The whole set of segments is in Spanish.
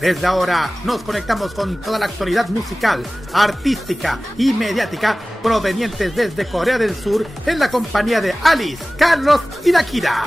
Desde ahora nos conectamos con toda la actualidad musical, artística y mediática provenientes desde Corea del Sur en la compañía de Alice, Carlos y Dakira.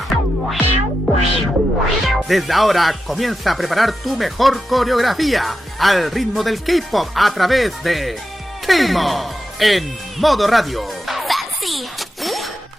Desde ahora comienza a preparar tu mejor coreografía al ritmo del K-pop a través de K-Mo en modo radio.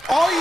Hoy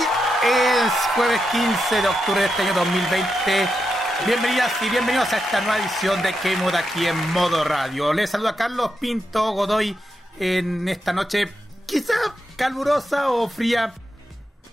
es jueves 15 de octubre de este año 2020. Bienvenidas y bienvenidos a esta nueva edición de K-Mod aquí en modo radio. Les saluda Carlos Pinto Godoy en esta noche, quizá calurosa o fría,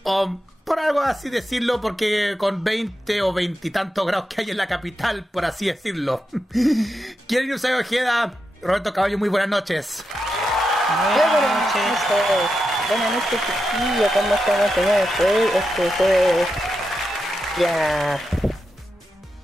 o por algo así decirlo, porque con 20 o 20 y tantos grados que hay en la capital, por así decirlo. Quiero ir a Ojeda, Roberto Caballo, muy buenas noches. Buenas noches. Buenas noches, chiquillos. ¿Cómo estamos, señores? Pues, este fue ya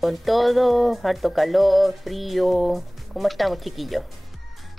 con todo, harto calor, frío. ¿Cómo estamos, chiquillos?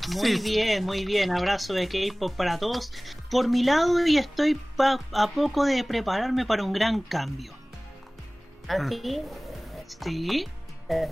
Muy bien, muy bien. Abrazo de K-pop para todos. Por mi lado, y estoy a poco de prepararme para un gran cambio. ¿Así? Sí. Eh,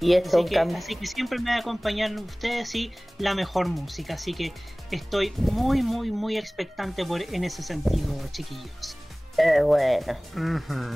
y eso así que, así que siempre me va a acompañar ustedes y la mejor música. Así que estoy muy, muy, muy expectante por, en ese sentido, chiquillos. Eh, bueno.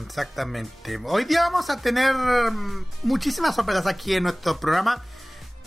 exactamente. Hoy día vamos a tener mm, muchísimas sorpresas aquí en nuestro programa.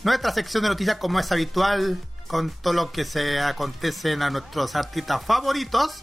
Nuestra sección de noticias, como es habitual, con todo lo que se acontecen a nuestros artistas favoritos.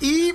Y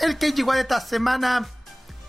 el que igual esta semana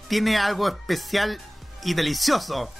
tiene algo especial y delicioso.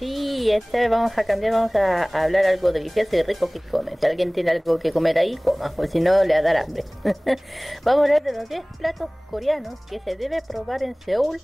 Sí, esta vez vamos a cambiar, vamos a, hablar algo delicioso y rico que comer. Si alguien tiene algo que comer ahí, coma, pues si no le va a dar hambre. vamos a hablar de los 10 platos coreanos que se debe probar en Seúl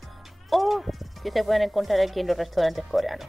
o que se pueden encontrar aquí en los restaurantes coreanos.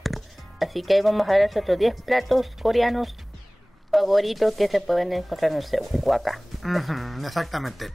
Así que ahí vamos a ver otros 10 platos coreanos favoritos que se pueden encontrar en Seúl o acá. exactamente.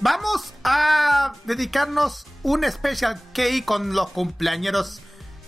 Vamos a dedicarnos un especial key con los cumpleaños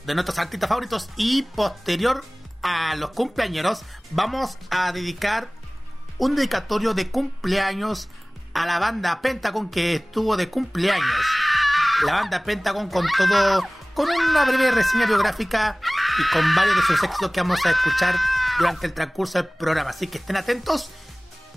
de nuestros artistas favoritos y posterior a los cumpleaños vamos a dedicar un dedicatorio de cumpleaños a la banda Pentagon que estuvo de cumpleaños. La banda Pentagon con todo, con una breve reseña biográfica y con varios de sus éxitos que vamos a escuchar durante el transcurso del programa. Así que estén atentos.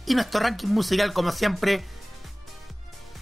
Y nuestro ranking musical, como siempre,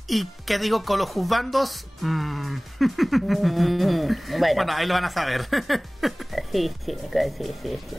¿Y qué digo con los juzgandos? Mm. Mm, bueno. ahí lo van a saber. sí, sí, sí, sí, sí.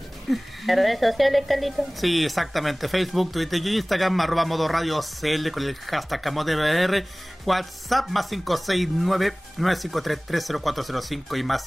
¿Las redes sociales, Carlito? Sí, exactamente. Facebook, Twitter y Instagram, arroba modo radio CL con el hashtag CamodBR. WhatsApp más 569-95330405 y más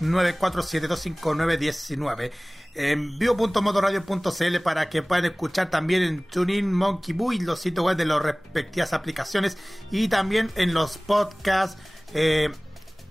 569-94725919 en vivo.modoradio.cl para que puedan escuchar también en TuneIn, Monkey Boo y los sitios web de las respectivas aplicaciones y también en los podcasts eh,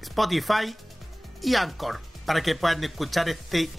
Spotify y Anchor para que puedan escuchar este,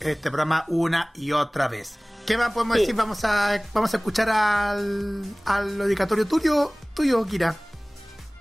este programa una y otra vez. ¿Qué más podemos decir? Vamos a, vamos a escuchar al, al dedicatorio tuyo, tuyo, Kira.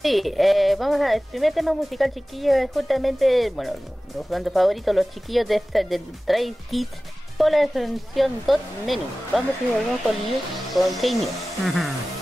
Sí, eh, vamos a. El primer tema musical, chiquillo, es justamente, bueno, los bandos favoritos, los chiquillos de esta, del Trail Kids, con la definición God Menu. Vamos y volvemos con News, con K-News.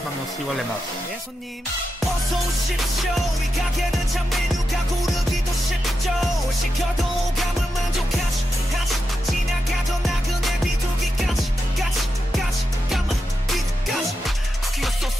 Vamos y volvemos.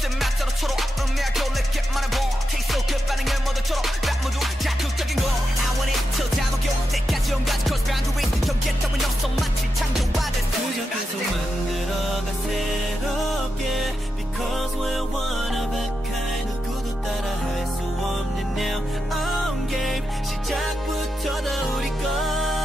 맞자로처럼 초록 음미 겨울에 깃만한 봉 Taste so good 반응의 모델처럼 나 모두 자극적인 거. I want it till down 오겨 때까지 온 가지 cross boundaries. 경계 따윈 없어 마치 창조받은 그저 계속 만들어가 새롭게. Because we're one of a kind. 누구도 따라할 수 없는 now on game. 시작부터 다 우리 것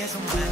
yes, I'm willing.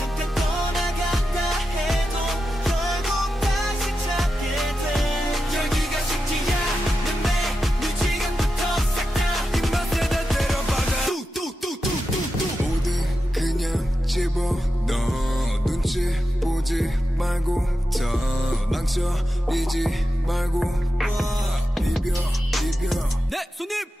망설이지 말고 와. 비벼 비벼. 네 손님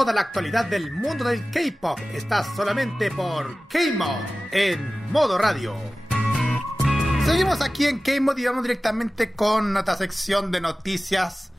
Toda la actualidad del mundo del K-pop está solamente por K-Mod en modo radio. Seguimos aquí en K-Mod y vamos directamente con nuestra sección de noticias,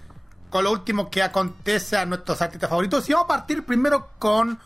con lo último que acontece a nuestros artistas favoritos. Y vamos a partir primero con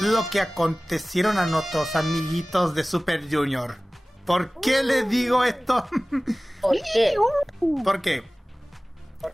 lo que acontecieron a nuestros amiguitos de Super Junior. ¿Por qué les digo esto? ¿Por qué? ¿Por qué?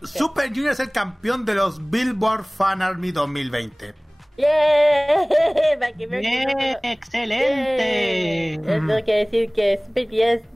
Super Junior es el campeón de los Billboard Fan Army 2020. ¡Yeah! Que excelente. Eh, Tengo que decir que BTS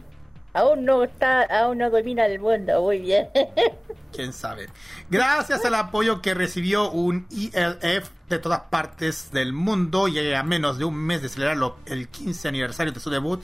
aún no está, aún no domina el mundo. Muy bien. quién sabe. Gracias al apoyo que recibió un ELF de todas partes del mundo y a menos de un mes de celebrarlo el 15 aniversario de su debut,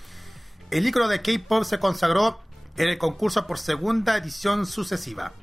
el ícono de K-pop se consagró en el concurso por segunda edición sucesiva.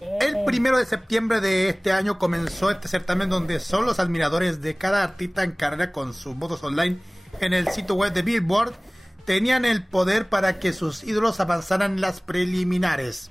El primero de septiembre de este año comenzó este certamen donde solo los admiradores de cada artista en carrera con sus votos online en el sitio web de Billboard tenían el poder para que sus ídolos avanzaran en las preliminares.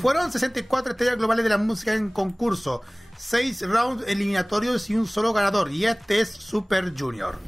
Fueron 64 estrellas globales de la música en concurso, 6 rounds eliminatorios y un solo ganador, y este es Super Junior.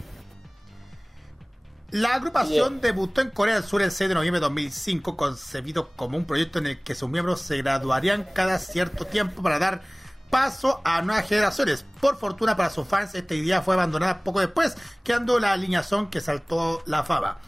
La agrupación debutó en Corea del Sur el 6 de noviembre de 2005, concebido como un proyecto en el que sus miembros se graduarían cada cierto tiempo para dar paso a nuevas generaciones. Por fortuna para sus fans, esta idea fue abandonada poco después, quedando la alineación que saltó la fama.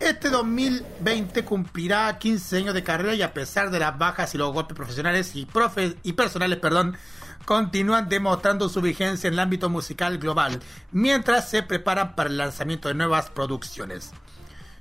Este 2020 cumplirá 15 años de carrera y a pesar de las bajas y los golpes profesionales y, profe- y personales, perdón, continúan demostrando su vigencia en el ámbito musical global, mientras se preparan para el lanzamiento de nuevas producciones.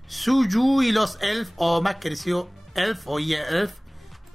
Suyu y los Elf, o más conocido Elf o Elf,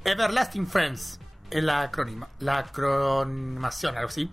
Everlasting Friends, en la acrónima, la acronimación, algo así,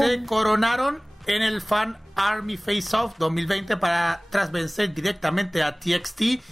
se coronaron en el Fan Army Face Off 2020 para tras vencer directamente a TXT,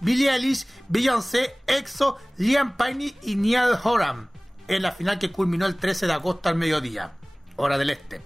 Billie Eilish, Beyoncé, EXO, Liam Payne y Niall Horan en la final que culminó el 13 de agosto al mediodía, hora del este.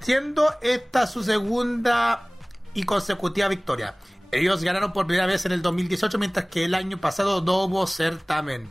Siendo esta su segunda y consecutiva victoria. Ellos ganaron por primera vez en el 2018, mientras que el año pasado no hubo certamen.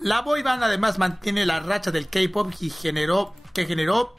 La boy band además mantiene la racha del K-pop y generó, que generó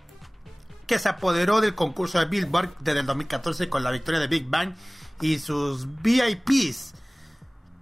que se apoderó del concurso de Billboard desde el 2014 con la victoria de Big Bang y sus VIPs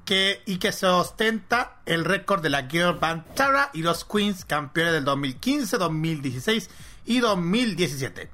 que, y que se ostenta el récord de la girl band Tara y los Queens campeones del 2015, 2016 y 2017.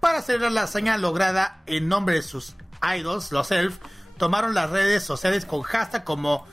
Para celebrar la hazaña lograda en nombre de sus idols, los Elf, tomaron las redes sociales con hashtag como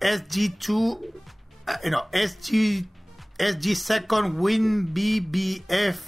SG2, eh, no, SG, SG Second Win BBF,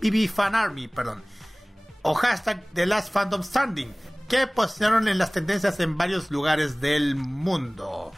BB Fan Army, perdón, o hashtag The Last Fandom Standing, que posicionaron en las tendencias en varios lugares del mundo.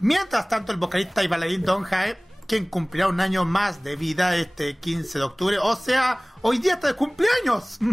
Mientras tanto, el vocalista y bailarín Don Jae, quien cumplirá un año más de vida este 15 de octubre, o sea, hoy día está de cumpleaños.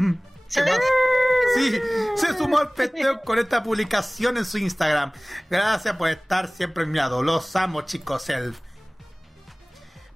Sí, se sumó al festeo con esta publicación en su Instagram. Gracias por estar siempre en mi lado. Los amo, chicos. El...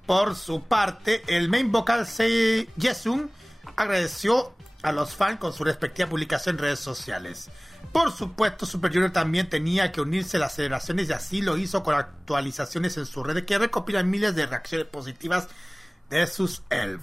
Por su parte, el main vocal Sei Yesun agradeció a los fans con su respectiva publicación en redes sociales. Por supuesto, Super Junior también tenía que unirse a las celebraciones y así lo hizo con actualizaciones en su red que recopilan miles de reacciones positivas de sus elf.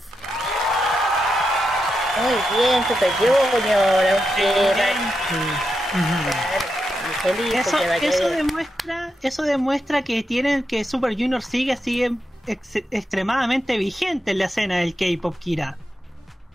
Muy bien, Super Junior. aunque- Eso, eso demuestra, eso demuestra que tienen que Super Junior sigue, sigue ex- extremadamente vigente en la escena del K-pop Kira.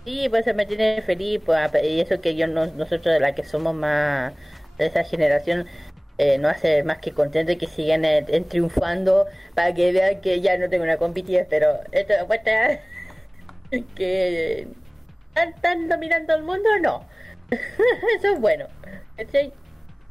Sí, pues se me tiene feliz, pues, a- y eso que yo no- nosotros de la que somos más de esa generación eh, no hace más que contento que sigan eh, triunfando para que vean que ya no tengo una competida, pero esto demuestra que están, dominando el mundo o no. eso es bueno.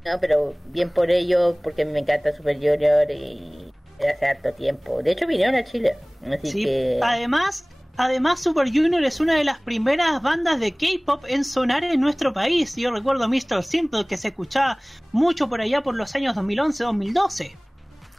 No, pero bien por ello, porque me encanta Super Junior y hace harto tiempo. De hecho vinieron a Chile, así Sí, que... Además, además Super Junior es una de las primeras bandas de K-pop en sonar en nuestro país. Yo recuerdo Mr. Simple que se escuchaba mucho por allá por los años 2011-2012.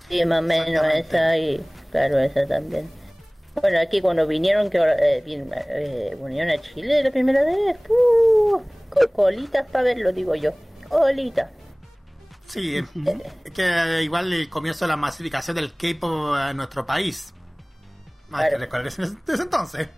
Sí, más o menos esa y claro, esa también. Bueno, aquí cuando vinieron, que eh, vin- eh, vinieron a Chile la primera vez, ¡puh! Co- colitas para verlo, digo yo. Colitas. Sí, es que igual el comienzo de la masificación del K-pop en nuestro país. Hay que Claro. ese, ese entonces.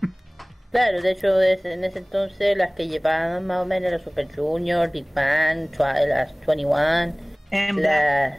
Claro, de hecho, es- en ese entonces las que llevaban más o menos era Super Junior, Big Bang, twa- las 21, En las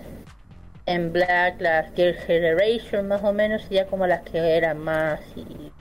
en Black, las Girl Generation más o menos, y ya como las que eran más y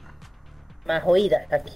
más oídas aquí.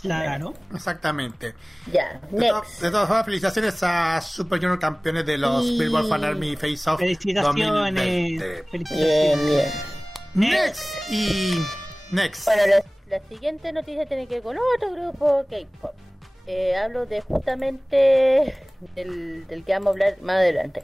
Claro. Exactamente. Ya, De, to- de todas formas, felicitaciones a Super Junior campeones de los. Billboard Fan Army Face Off Felicitaciones. 2020. Felicitaciones. Bien, bien. Next y next. Bueno, la, siguiente noticia tiene que ver con otro grupo K-pop. Eh, hablo de justamente del, que vamos a hablar más adelante.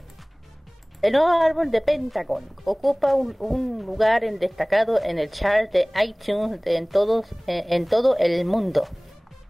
El nuevo álbum de Pentagon ocupa un, lugar en destacado en el chart de iTunes de- en, todos, eh, en todo el mundo.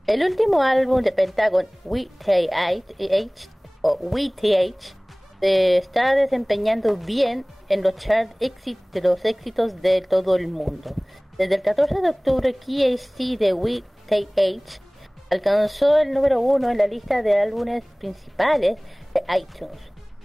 El último álbum de Pentagon, WTH, o WTH, se está desempeñando bien en los charts exi- de los éxitos de todo el mundo. Desde el 14 de octubre, KHC de WTH alcanzó el número uno en la lista de álbumes principales de iTunes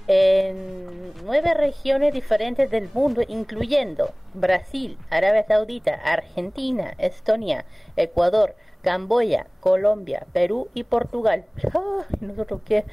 en nueve regiones diferentes del mundo, incluyendo Brasil, Arabia Saudita, Argentina, Estonia, Ecuador, Camboya, Colombia, Perú y Portugal. ¿Nosotros qué?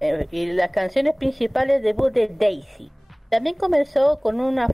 Eh, y las canciones principales debut de Daisy. También comenzó con una,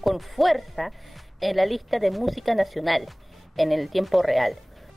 con fuerza en la lista de música nacional en el tiempo real,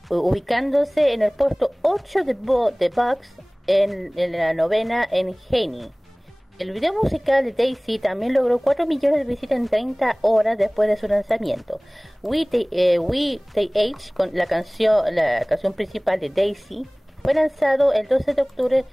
ubicándose en el puesto 8 de, Bo- de Box en, la novena en Genie. El video musical de Daisy también logró 4 millones de visitas en 30 horas después de su lanzamiento. We, eh, We TH, con la canción, la canción principal de Daisy, fue lanzado el 12 de octubre.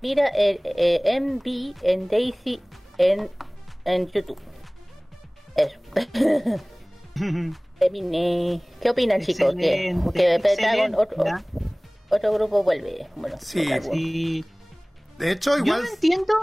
Mira el eh, MV en Daisy en, en YouTube. Eso. Terminé. ¿Qué opinan, chicos? Que, Excelente, que Pentagon, otro, grupo vuelve. Bueno, Sí, De hecho, yo igual. no entiendo,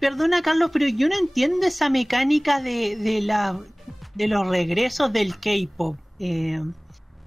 perdona Carlos, pero yo no entiendo esa mecánica de, de la de los regresos del K-pop. Eh,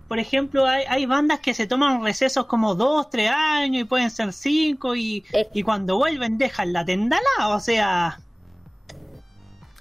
por ejemplo, hay, hay bandas que se toman recesos como dos, tres años y pueden ser cinco y, Es- y cuando vuelven dejan la tendala, o sea,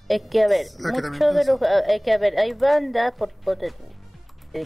Es que, a ver, muchos de los. ah, Es que, a ver, hay bandas por, por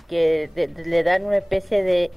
que de- de- le dan una especie de.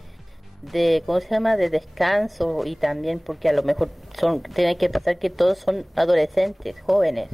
de ¿Cómo se llama? De descanso y también porque a lo mejor son. Tienen que pensar que todos son adolescentes, jóvenes.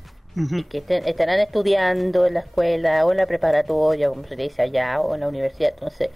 y que estén- estarán estudiando en la escuela o en la preparatoria, como se dice allá, o en la universidad. Entonces,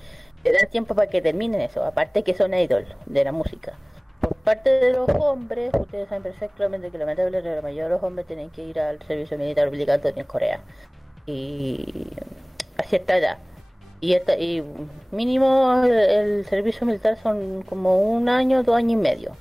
le dan tiempo para que terminen eso. Aparte que son idol de la música. ¿Por parte de los hombres, ustedes saben perfectamente que lamentablemente la mayoría de los hombres tienen que ir al servicio militar obligatorio en Corea. Y a cierta edad. Y, esta- y mínimo el, el servicio militar son como un año, dos años y medio.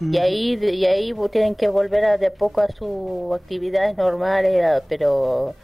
Y ahí, y ahí tienen que volver a, de a poco a sus actividades normales, a- pero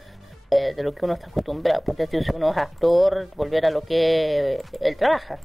eh, de lo que uno está acostumbrado. Pues si uno es actor, volver a lo que él trabaja,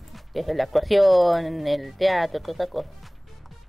que es la actuación, el teatro, todas esas cosas.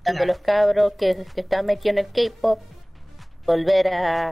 Tanto Claro. los cabros que, que están metidos en el K-pop, volver a,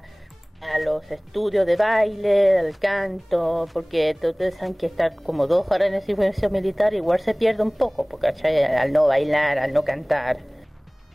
a los estudios de baile, al canto, porque ustedes saben que estar como dos horas en el servicio militar igual se pierde un poco, porque al no bailar, al no cantar.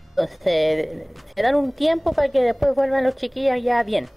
Entonces, se dan un tiempo para que después vuelvan los chiquillos ya bien.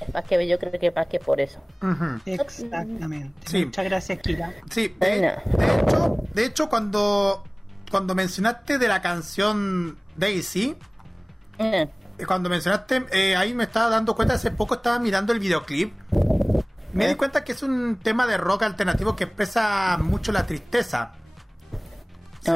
Es más que yo creo que más que por eso. Exactamente. Sí. Muchas gracias, Kira. Sí, de, hecho, de hecho cuando, cuando mencionaste de la canción Daisy, Mm, eh, cuando mencionaste, eh, ahí me estaba dando cuenta, hace poco estaba mirando el videoclip. Me di cuenta que es un tema de rock alternativo que expresa mucho la tristeza. Se,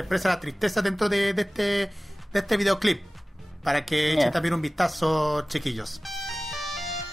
expresa la tristeza dentro de, de este, de este videoclip. Para que echen también un vistazo, chiquillos.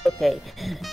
Ok.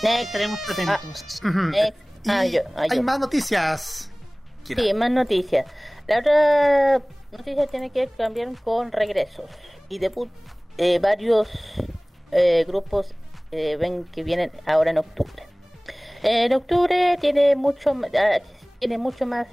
Next. Estaremos atentos. Next. Y Ah, yo, ah, hay yo. más noticias. Kira. Sí, más noticias. La otra noticia tiene que cambiar con regresos y debut de varios eh, grupos eh, ven que vienen ahora en octubre. En octubre tiene mucho ah, tiene mucho más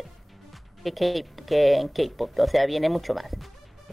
que, K- que en K-pop, o sea, viene mucho más.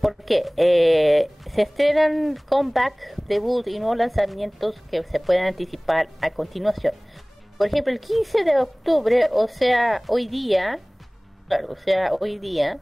¿Por qué? Eh, se estrenan comeback, debut y nuevos lanzamientos que se pueden anticipar a continuación. Por ejemplo, el 15 de octubre, o sea, hoy día, claro, o sea, hoy día,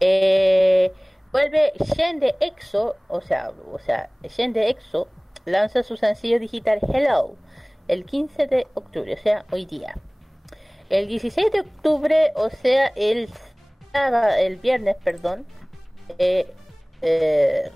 eh, vuelve Shen de EXO, o sea, o sea, Shen de EXO lanza su sencillo digital Hello el 15 de octubre, o sea, hoy día. El 16 de octubre, o sea, el el viernes, perdón, eh, eh,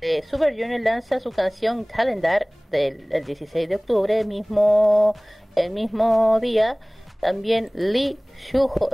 de Super Junior lanza su canción Calendar del el 16 de octubre, el mismo, el mismo día. También Lee,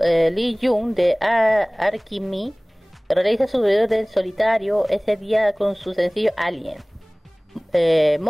eh, Jung de Arkimi realiza su video del solitario ese día con su sencillo Alien. Eh,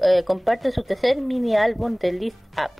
eh, comparte su tercer mini álbum de List Up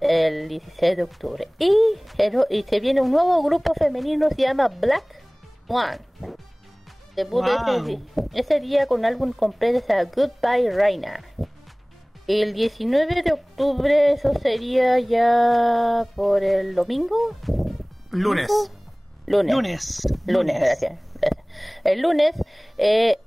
el 16 de octubre. Y, y se viene un nuevo grupo femenino, se llama Black One. Debut Wow. ese, día con álbum completo, sea, Goodbye Reina. El 19 de octubre, eso sería ya por el domingo. Lunes. Lunes. Lunes. Lunes, gracias. gracias. El lunes, eh,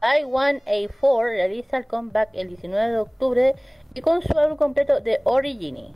I1A4 realiza el comeback el 19 de octubre y con su álbum completo de Origini.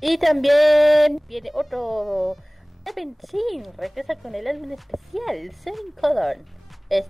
Y también viene otro Seventeen, regresa con el álbum especial, Seven Color.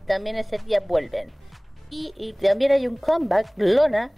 También ese día vuelven. Y, también hay un comeback, Lona,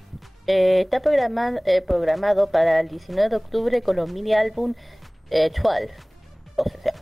eh, está programado, eh, programado para el 19 de octubre con los mini álbum eh, 12. O sea,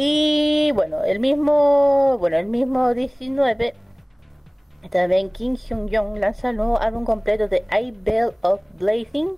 y bueno, el mismo, bueno, el mismo 19, también Kim Hyun Jong lanza el nuevo álbum completo de I Bell of Blazing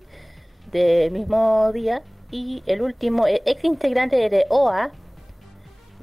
del mismo día. Y el último, el ex integrante de OA,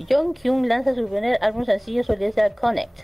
Jong Kyun lanza su primer álbum sencillo solista Connect,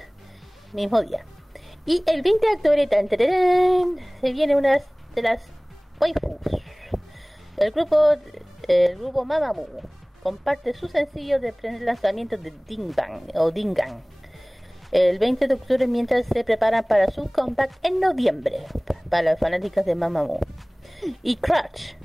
mismo día. Y el 20 de octubre, tan, se viene una de las waifus. El grupo, el grupo Mamamoo comparte su sencillo de lanzamiento de Ding Bang o Dingang el 20 de octubre mientras se preparan para su comeback en noviembre para las fanáticas de Mamamoo. Y Crutch,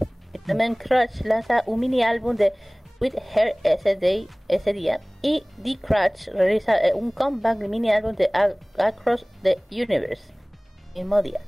también Crutch lanza un mini álbum de With Her ese, day- ese día y The Crutch realiza eh, un comeback mini álbum de Across the Universe mismo día.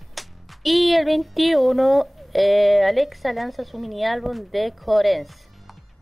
Y el 21 eh, Alexa lanza su mini álbum de Corens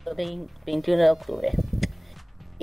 el 20 21 de octubre.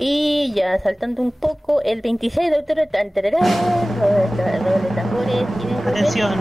Y ya saltando un poco, el 26 de octubre, tan, tararán, roble- roble de tambores, ¿quiénes vuelven? Atención.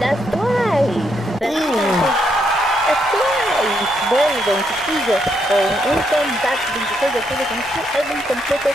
Las Twice. Las Twice vuelven, chiquillos, con un comeback 26 de octubre con su álbum completo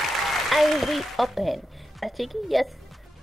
I Reopen. Las chiquillas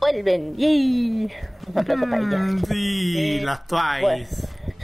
vuelven. ¡Yay! Un aplauso para ellas. Mm, sí, las Twice. Bueno.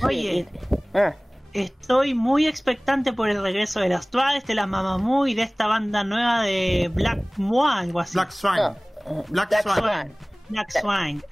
Oye. Sí, ah, Estoy muy expectante por el regreso de las Twice, de las Mamamoo y de esta banda nueva de Black Moa, algo así. Black Swan. No, Black, Black Swan. Swan. Black.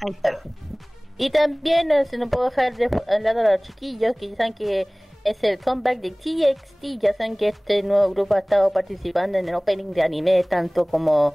Ahí está. Y también eh, se no puedo dejar de hablar a los chiquillos que ya saben que es el comeback de TXT. Ya saben que este nuevo grupo ha estado participando en el opening de anime, tanto como.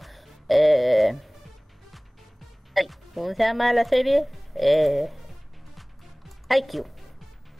Eh, ¿Cómo se llama la serie? Eh, Haikyuu.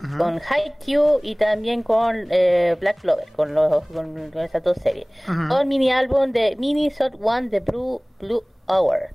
Ujú. Con Haikyuu y también con eh, Black Clover, con, los, con, con esas dos series. Ujú. Con mini álbum de Mini Shot One de Blue, Blue Hour.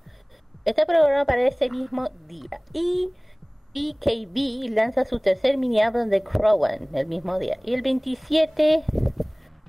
Está programado para ese mismo día. Y BKB lanza su tercer mini álbum de Crowan el mismo día. Y el 27,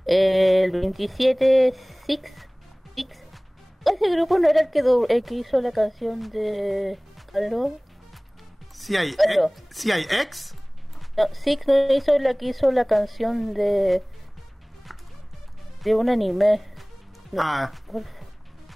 eh, el 27, Six, Six. Ese grupo no era el que, do- el que hizo la canción de Carlos. Si hay, ex, si hay ex, No, Six no hizo la que hizo la canción de de un anime. No, ah, ¿cuál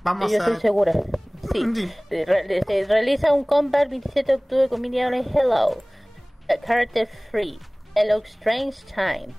vamos yo a. estoy segura. Sí. Sí. Se re- se realiza un comeback 27 de octubre con álbum Hello, a Character Free, Hello Strange Time.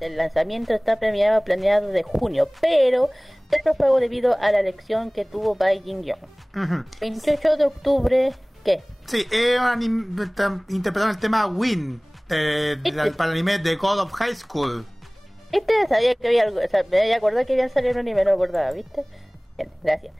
El lanzamiento está premiado planeado de junio, pero se propagó debido a la elección que tuvo Bai Jin Young. Ujú. 28 de octubre, ¿qué? Sí, eh, interpretaron el tema Win eh, para el anime de God of High School. Este sabía que había algo, o sea, me había acordado que había salido un anime, no me acordaba, ¿viste? Bien, gracias.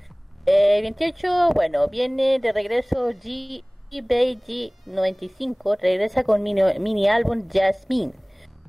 Eh, 28, bueno, viene de regreso G eBay G95, regresa con mini, mini álbum Jasmine,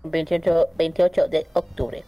28, 28 de octubre.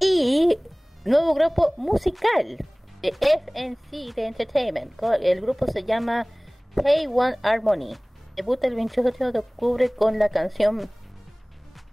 Y nuevo grupo musical de FNC de Entertainment, el grupo se llama Pay One Harmony, debuta el 28 de octubre con la canción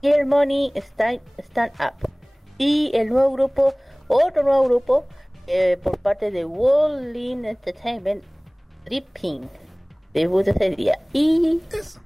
Gear Money Stand, Stand Up. Y el nuevo grupo, otro nuevo grupo, eh, por parte de World Lean Entertainment, Dripping. Debut ese día. Y, Eso.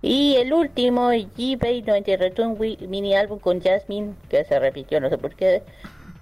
y el último, G-Bay 90 Return mini álbum con Jasmine, que se repitió, no sé por qué,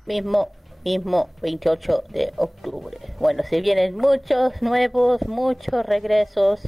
mismo, mismo 28 de octubre. Bueno, se vienen muchos nuevos, muchos regresos.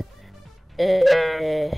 Eh,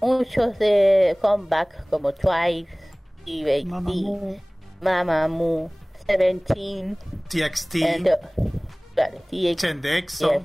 muchos de comeback como Twice, y Mamamoo. Mamamoo, Seventeen, TXT, and, uh, claro, TXT, Chendexo.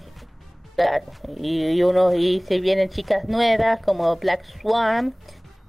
claro, y, y uno y se vienen chicas nuevas como Black Swan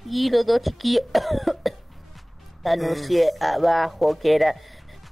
y los dos chiquillos anuncié abajo que era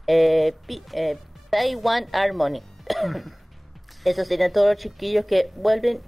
eh, eh, Taiwan Harmony. Esos serían todos los chiquillos que vuelven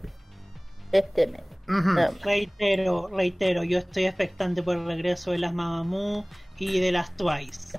este mes. No, Reitero, reitero, yo estoy expectante por el regreso de las Mamamoo y de las Twice.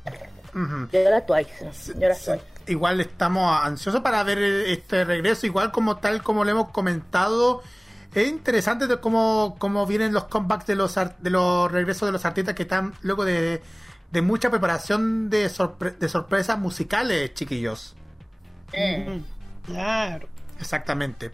Yo la Twice. Sí. Igual estamos ansiosos para ver este regreso, igual como tal como lo hemos comentado. Es interesante de cómo, cómo vienen los comebacks de los ar- de los regresos de los artistas que están luego de, de mucha preparación de, sorpre- de sorpresas musicales, chiquillos. Mm. Mm, Claro. Exactamente.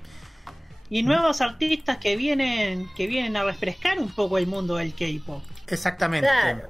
Y nuevos artistas que vienen, que vienen a refrescar un poco el mundo del K-pop. Exactamente. Claro.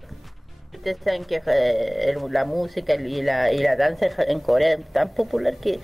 Ustedes saben que eh, la música y la, y la danza en Corea es tan popular que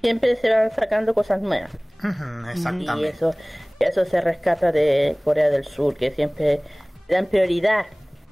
siempre se van sacando cosas nuevas. Ujú, Y Exactamente. eso, eso se rescata de Corea del Sur, que siempre dan prioridad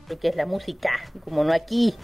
lo que es la música, como no aquí.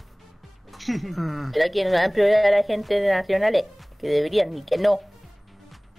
Pero aquí no dan prioridad a la gente de nacionales, que deberían ni que no.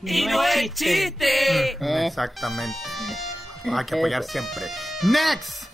Y no es chiste. Eh. Exactamente. Hay que apoyar siempre. Next.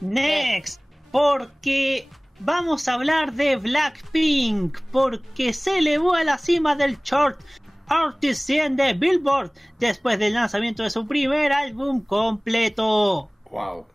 Next, porque vamos a hablar de Blackpink, porque se elevó a la cima del chart Artist 100 de Billboard después del lanzamiento de su primer álbum completo. Wow.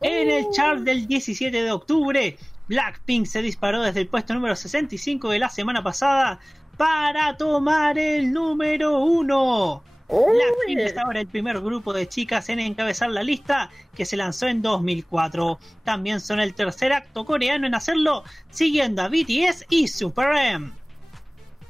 En el chart del 17 de octubre, Blackpink se disparó desde el puesto número 65 de la semana pasada para tomar el número 1. Blackpink es ahora el primer grupo de chicas en encabezar la lista que se lanzó en 2004. También son el tercer acto coreano en hacerlo, siguiendo a BTS y Super M.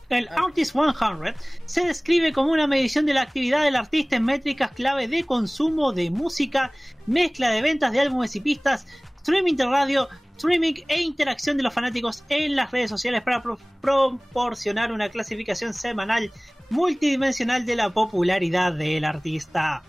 El Artist 100 se describe como una medición de la actividad del artista en métricas clave de consumo de música, mezcla de ventas de álbumes y pistas, streaming de radio, streaming e interacción de los fanáticos en las redes sociales para pro- proporcionar una clasificación semanal multidimensional de la popularidad del artista.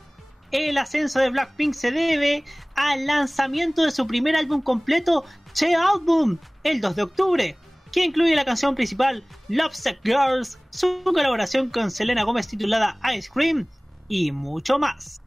el ascenso de Blackpink se debe al lanzamiento de su primer álbum completo, Che Album, el 2 de octubre, que incluye la canción principal Lobster Girls, su colaboración con Selena Gómez titulada Ice Cream y mucho más.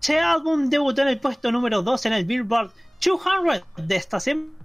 Che Album debutó en el puesto número 2 en el Billboard 200 de esta semana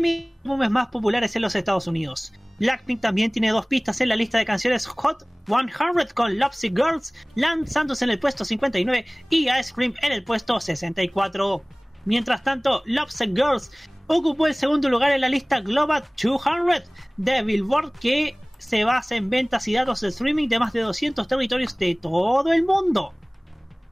mis álbumes más populares en los Estados Unidos. Blackpink también tiene dos pistas en la lista de canciones Hot 100 con Lopsy Girls, lanzándose en el puesto 59 y Ice Cream en el puesto 64. Mientras tanto, Lopsy Girls ocupó el segundo lugar en la lista Global 200 de Billboard que se basa en ventas y datos de streaming de más de 200 territorios de todo el mundo.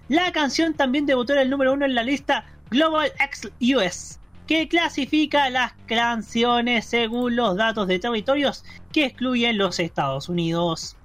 La canción también debutó en el número uno en la lista Global X US, que clasifica las canciones según los datos de territorios que excluyen los Estados Unidos.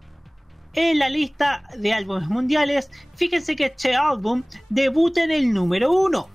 En la lista de álbumes mundiales, fíjense que este álbum debuta en el número uno.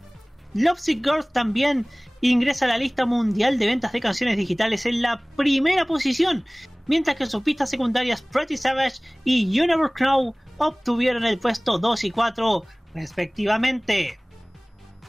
Lovesick Girls también ingresa a la lista mundial de ventas de canciones digitales en la primera posición, mientras que sus pistas secundarias Pretty Savage y You Never Know obtuvieron el puesto 2 y 4 respectivamente.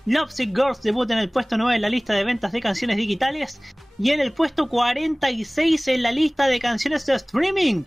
Lovesick Girls debuta en el puesto 9 en la lista de ventas de canciones digitales y en el puesto 46 en la lista de canciones de streaming.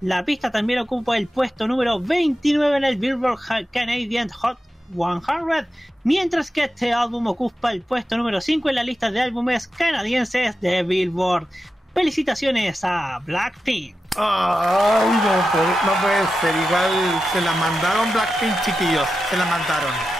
La pista también ocupa el puesto número 29 en el Billboard Canadian Hot 100, mientras que este álbum ocupa el puesto número 5 en la lista de álbumes canadienses de Billboard. Felicitaciones a Blackpink. No puede, no puede ser. Igual se la mandaron Blackpink, chiquillos. Se la mandaron.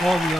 Obvio.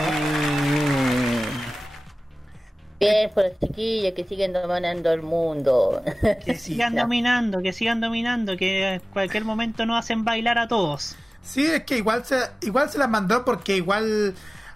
Bien por los chiquillos que siguen dominando el mundo. Que sigan dominando, que sigan dominando, que en cualquier momento nos hacen bailar a todos. Sí, es que igual se, igual se la mandaron porque igual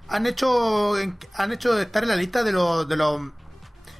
han hecho han hecho estar en la lista de los de los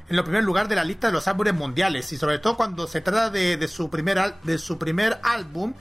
en los primer lugar de la lista de los álbumes mundiales y sobre todo cuando se trata de, de su primer al- de su primer álbum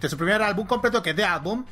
de su primer álbum completo que es de álbum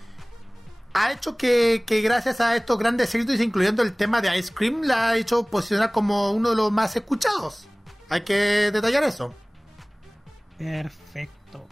ha hecho que, que gracias a estos grandes éxitos incluyendo el tema de Ice Cream la ha hecho posicionar como uno de los más escuchados hay que detallar eso Perfecto.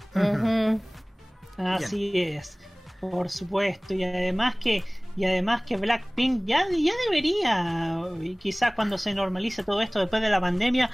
Así es. Por supuesto. Y además que y además que Blackpink ya, ya debería, y quizás cuando se normalice todo esto después de la pandemia,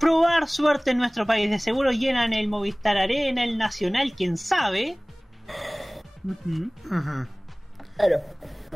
probar suerte en nuestro país. De seguro llenan el Movistar Arena, el Nacional, quién sabe.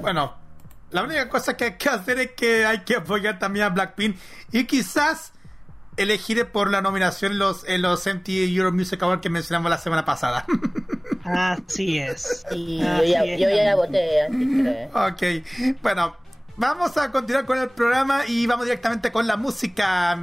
Bueno, la única cosa que hay que hacer es que hay que apoyar también a Blackpink y quizás elegir por la nominación en los, en los MTV Euro Music Awards que mencionamos la semana pasada. Así es. Y yo ya, es, yo ya Namu. voté, así que... ok, bueno, vamos a continuar con el programa y vamos directamente con la música.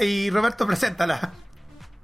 Y Roberto, preséntala.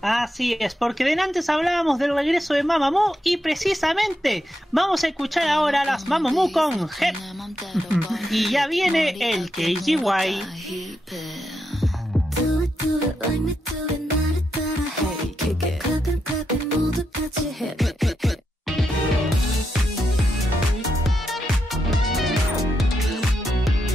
Así es, porque de antes hablábamos del regreso de Mamamoo y precisamente vamos a escuchar ahora a las Mamamoo con Hep. y ya viene el KGY. Hey, it.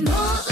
more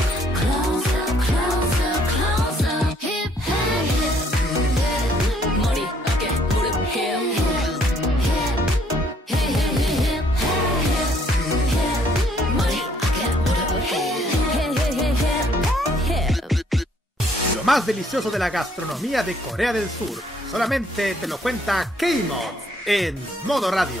delicioso de la gastronomía de Corea del Sur. Solamente te lo cuenta K-Mod en modo radio.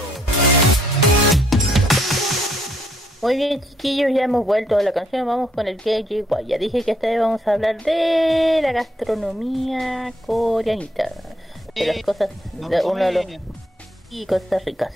Muy bien, chiquillos, ya hemos vuelto a la canción. Vamos con el KJ Ya dije que esta vez vamos a hablar de la gastronomía coreanita. De las cosas, de uno de los y cosas ricas.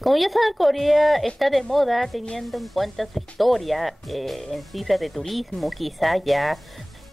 Como ya saben, Corea está de moda teniendo en cuenta su historia eh, en cifras de turismo, quizá ya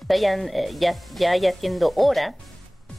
vayan eh, ya ya haya siendo hora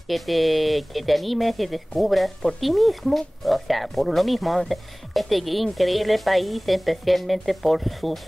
que te que te animes y descubras por ti mismo, o sea, por uno mismo, este increíble país, especialmente por sus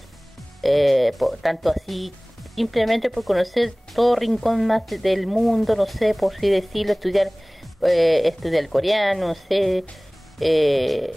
eh, por, tanto así simplemente por conocer todo rincón más de- del mundo, no sé, por si decirlo, estudiar eh, estudiar coreano, no sé, eh,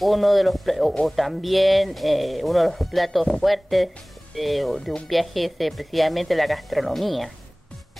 uno de los o, o también eh, uno de los platos fuertes eh, de un viaje es eh, precisamente la gastronomía.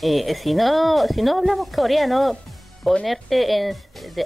Eh, si no si no hablamos coreano, ponerte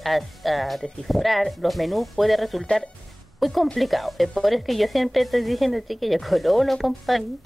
a, descifrar los menús puede resultar muy complicado. Es por eso que yo siempre estoy diciendo, chiquillos, colono, compañía,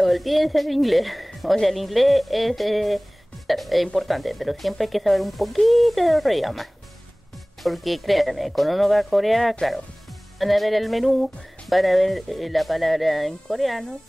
olvídense del inglés. O sea, el inglés es, eh, es importante, pero siempre hay que saber un poquito de otro idioma. Porque créanme, cuando uno va a Corea, claro, van a ver el menú, van a ver eh, la palabra en coreano,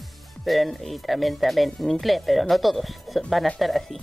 pero y también también en inglés, pero no todos van a estar así.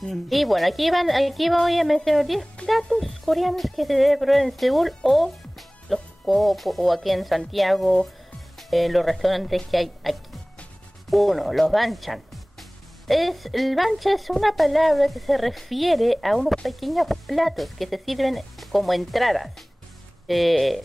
Mm. Y bueno, aquí van, aquí voy a mencionar 10 platos coreanos que se debe probar en Seúl o los o, o aquí en Santiago, en los restaurantes que hay aquí. Uno, los banchan. Es, el bancha es una palabra que se refiere a unos pequeños platos que se sirven como entradas. Eh,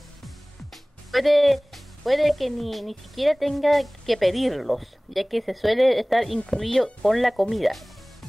puede, puede que ni, ni siquiera tenga que pedirlos, ya que se suele estar incluido con la comida.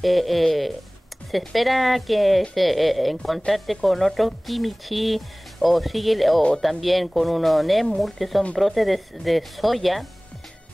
Eh, eh, se espera que se eh, encontrarte con otro kimichi o sigue o también con uno nemul que son brotes de, soya,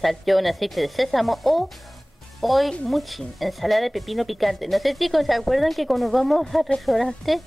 salteón, aceite de sésamo o hoy muchin, ensalada de pepino picante. No sé chicos, ¿se acuerdan que cuando vamos al restaurante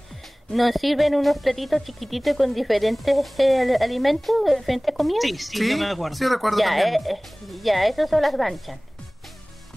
nos sirven unos platitos chiquititos con diferentes eh, al- alimentos, diferentes comidas? Sí, sí, yo me acuerdo. sí recuerdo ya, también. eh, eh, ya, esos son las banchan.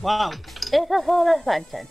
Wow. Esas son las banchan.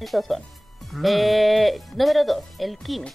Esos son. Mm. Eh, número 2, el kimchi.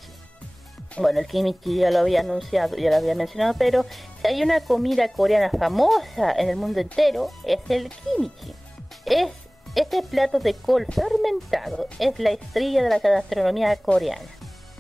Bueno, el kimchi ya lo había anunciado, ya lo había mencionado, pero si hay una comida coreana famosa en el mundo entero, es el kimchi. Es este plato de col fermentado es la estrella de la gastronomía coreana.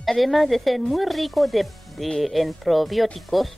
Además de ser muy rico de, de- en probióticos,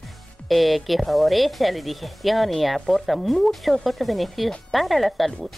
eh, que favorece a la digestión y aporta muchos otros beneficios para la salud.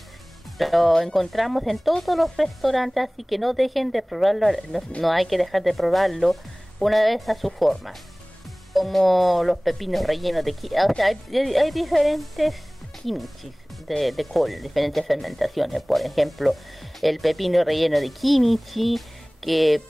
Lo encontramos en todos los restaurantes, así que no dejen de probarlo, no, no hay que dejar de probarlo una vez a su forma. Como los pepinos rellenos de ki- o sea, hay, hay diferentes kimchis de, de col, diferentes fermentaciones. Por ejemplo, el pepino relleno de kimchi, que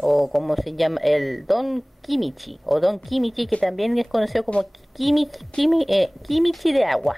o como se llama el don kimichi o don kimichi que también es conocido como kimichi, kimi- eh, kimichi de agua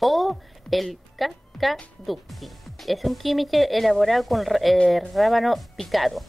o el kakadukki es un kimichi elaborado con eh, rábano picado.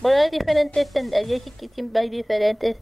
Bueno hay diferentes hay diferentes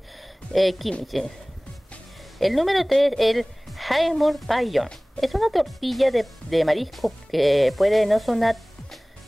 eh, kimichis. El número 3 el Haemur Payon es una tortilla de, de marisco que puede no sonar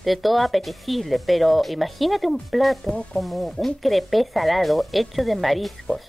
de todo apetecible, pero imagínate un plato como un crepé salado hecho de mariscos.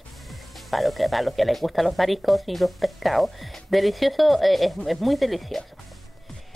Para lo que, para los que les gustan los mariscos y los pescados, delicioso, eh, es, muy delicioso.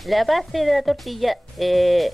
La base de la tortilla, eh,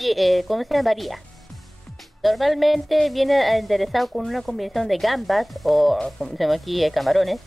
eh, ¿cómo se llama? Varía. Normalmente viene enderezado con una combinación de gambas o, como se llama aquí, eh, camarones,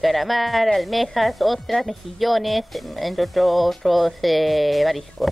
calamar, almejas, ostras, mejillones, entre otros, otros mariscos.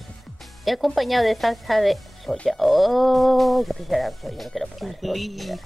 Y acompañado de salsa de soya. Oh, yo quisiera soya, no quiero probar. Rico.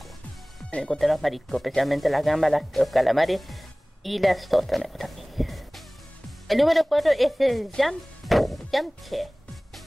Me gustan los mariscos, especialmente las gambas, las- los calamares y las ostras me gustan. El número 4 es el yam, yamche.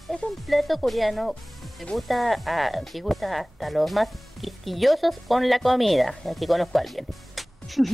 Es un plato coreano que gusta, a, que gusta hasta los más quisquillosos con la comida. Aquí conozco a alguien.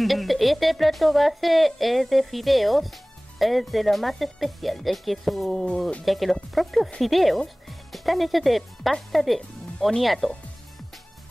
Este, este plato base es de fideos, es de lo más especial, ya que su, ya que los propios fideos están hechos de pasta de boniato.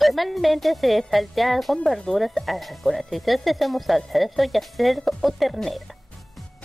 Normalmente se saltea con verduras ah, con aceite de sésamo, salsa de soya, cerdo o ternera.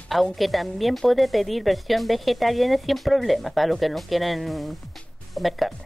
Aunque también puede pedir versión vegetariana sin problemas para los que no quieren comer carne.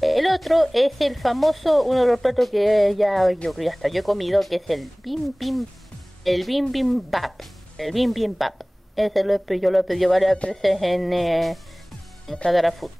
El otro es el famoso, uno de los platos que ya yo creo hasta yo he comido, que es el bim bim, el bim bim el bim bim bap. Ese lo yo lo pedido varias veces en, eh, en Kadara Food.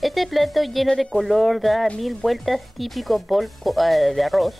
Este plato lleno de color da mil vueltas típico bol eh, de arroz,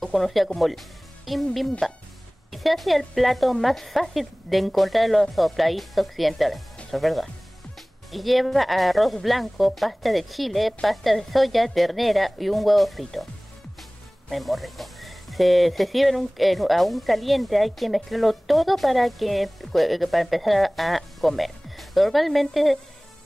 o conocida como el bibimbap. Y se hace el plato más fácil de encontrar en los países occidentales, eso es verdad. Y lleva arroz blanco, pasta de chile, pasta de soya, ternera y un huevo frito. Muy rico. Se, sirve en un, en- aún caliente, hay que mezclarlo todo para que para empezar a, a comer. Normalmente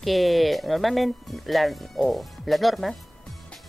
que normalmente la, o la norma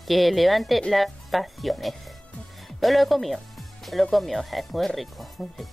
que levante las pasiones. Yo lo he comido, lo he comido, o es muy rico, muy rico.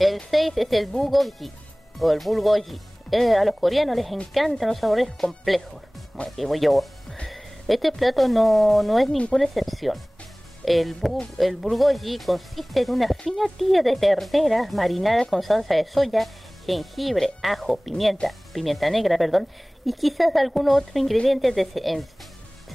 El 6 es el bulgogi o el bulgogi. Eh, a los coreanos les encantan los sabores complejos. Aquí voy yo. Este plato no, no es ninguna excepción. El, bu- el bulgogi consiste en una fina tira de terneras marinadas con salsa de soya, jengibre, ajo, pimienta, pimienta negra, perdón, y quizás algún otro ingrediente de se- en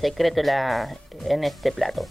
secreto la- en este plato.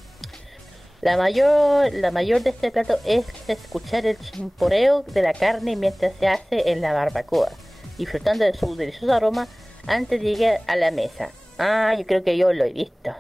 La mayor, la mayor de este plato es escuchar el chimporeo de la carne mientras se hace en la barbacoa, disfrutando de su delicioso aroma antes de llegar a la mesa. Ah, yo creo que yo lo he visto.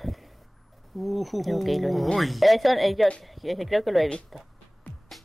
Creo que lo he visto. Uy. Eso, eh, yo eh, creo que lo he visto.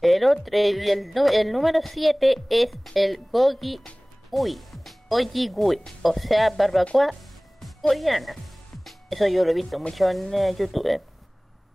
El otro, el, el, nu- el número 7 es el gogi gui. Gogi gui, o sea, barbacoa coreana. Eso yo lo he visto mucho en eh, YouTube. eh.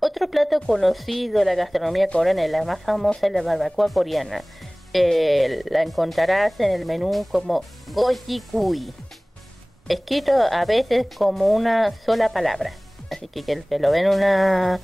Otro plato conocido de la gastronomía coreana, y la más famosa es la barbacoa coreana. Eh, la encontrarás en el menú como goji gui, escrito a veces como una sola palabra. Así que el que lo ven en una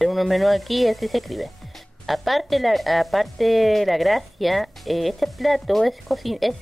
en un menú aquí, así se escribe. Aparte la aparte la gracia, eh, este plato es es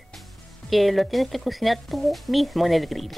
que lo tienes que cocinar tú mismo en el grill.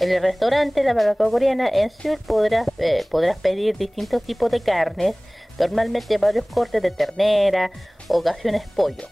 En el restaurante La Barbacoa Coreana en Seoul podrás, eh, podrás pedir distintos tipos de carnes, normalmente varios cortes de ternera, ocasiones pollo.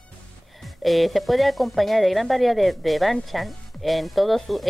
Eh, se puede acompañar de gran variedad de, de banchan en toda su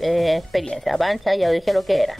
eh, experiencia. Banchan ya dije lo que era.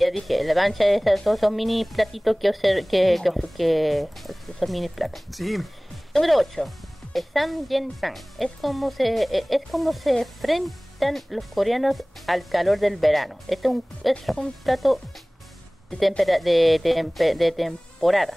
Ya dije, la bancha es todos esos mini platitos que, que, que, que- esos mini platos. Sí. Número 8. Samgyetang. Es como se eh, es como se enfrentan los coreanos al calor del verano. Este es un, es un plato de, tempera- de, tempe- de temporada.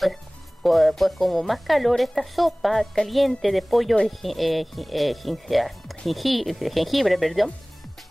Pues, pues, pues como más calor, esta sopa caliente de pollo y eh, eh, jinji- jengibre, perdón,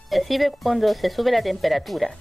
se sirve cuando se sube la temperatura.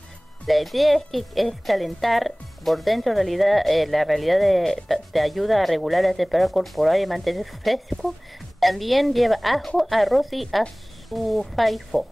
La idea es que es calentar por dentro eh, la realidad de- ayuda a regular la temperatura corporal y mantener fresco. También lleva ajo, arroz y azufaifo.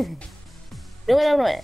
Número 9.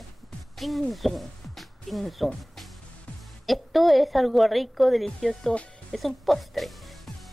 Tingzum. Esto es algo rico, delicioso, es un postre.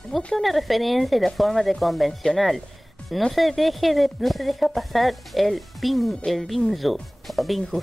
Busca una referencia en la forma de convencional. No se deje de, no se deja pasar el bing, el bingsu,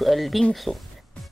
el bingsu.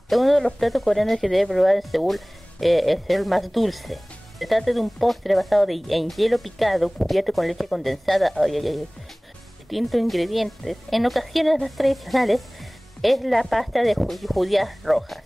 Es uno de los platos coreanos que debe probar en Seúl, eh, es el más dulce. Se trata de un postre basado de- en hielo picado, cubierto con leche condensada, ay, distintos ingredientes. En ocasiones más tradicionales es la pasta de ju- judías rojas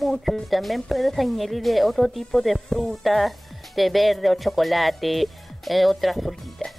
mucho. También puedes añadirle otro tipo de frutas, de verde o chocolate, eh, otras frutitas.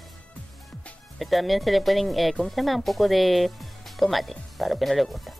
Pero También se le pueden, eh, ¿cómo se llama? Un poco de tomate, para lo que no le gusta.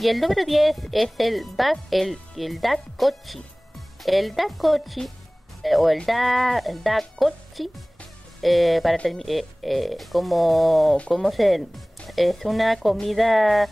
Y el número 10 es el bak, el, el dakochi. El dakochi eh, o el da, dakochi, eh, para termi- eh, como, como se es una comida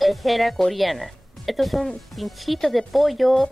ligera coreana. Estos son pinchitos de pollo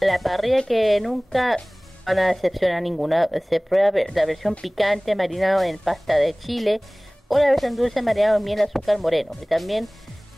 la parrilla que nunca van a decepcionar ninguna. Se prueba la versión picante marinado en pasta de chile o la versión dulce marinado en miel azúcar moreno. Y también,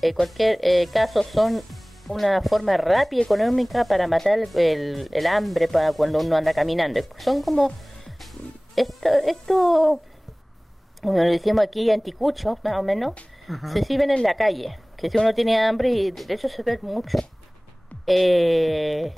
en cualquier eh, caso, son una forma rápida y económica para matar el, el- el hambre para cuando uno anda caminando. Son como esto, esto como lo decimos aquí, anticuchos, más o menos, se sirven en la calle. Que si uno tiene hambre, y de hecho se ve mucho. Eh,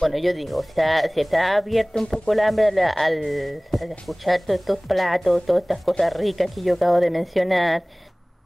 bueno, yo digo, o sea, se está abierto un poco el hambre al, escuchar todos estos platos, todas estas cosas ricas que yo acabo de mencionar.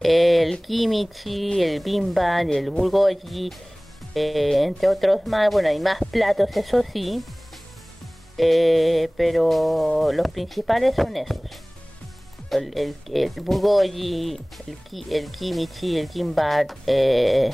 El kimichi, el bimban, el bulgogi, eh, entre otros más. Bueno, hay más platos, eso sí. Eh, pero los principales son esos. El, el, el bulgogi, el, ki- el eh,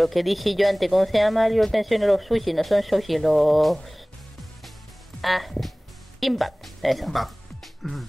lo que dije yo antes, ¿cómo se llama? Yo mencioné los sushi, no son sushi, los... Ah, kimbap, eso. Mm.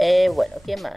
Eh, bueno, ¿qué más?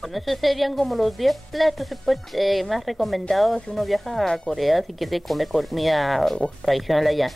Bueno, esos serían como los 10 platos pues, eh, más recomendados si uno viaja a Corea, si quiere comer comida uh, tradicional allá.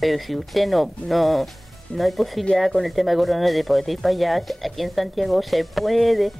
Pero si usted no, no, no hay posibilidad con el tema de corona de poder ir para allá, aquí en Santiago se puede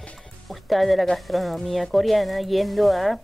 gustar de la gastronomía coreana yendo a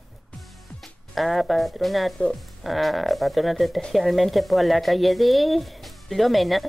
a patronato, a patronato especialmente por la calle de Filomena,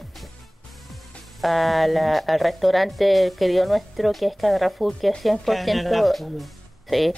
a la- al restaurante querido nuestro que es Canara Food, que es 100%, Canara Food. sí,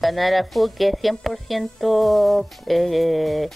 Canara Food, que es 100% eh,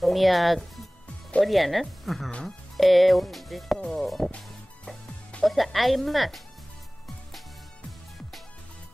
comida coreana. Ujú. Eh, un- de hecho, o sea, hay más.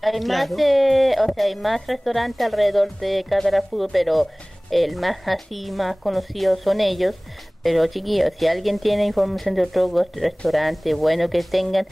Hay más, eh, o sea, hay más restaurantes alrededor de Food, pero el más así, más conocido son ellos. Pero chiquillos, si alguien tiene información de otro restaurante bueno que tengan,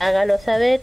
hágalo saber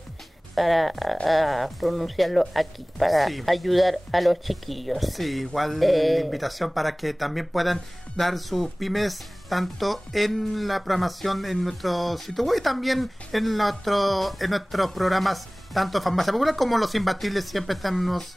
para a- a pronunciarlo aquí, para Sí. ayudar a los chiquillos. Sí, igual Eh. la invitación para que también puedan dar sus pymes tanto en la programación en nuestro sitio web y también en nuestro en nuestros programas tanto Farmacia Popular como los Imbatibles siempre estamos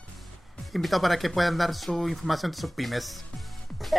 invitados para que puedan dar su información de sus pymes.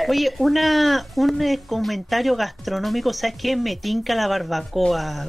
Oye, una, un eh, comentario gastronómico, ¿sabes qué? Me tinca la barbacoa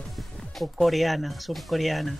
co- coreana, surcoreana.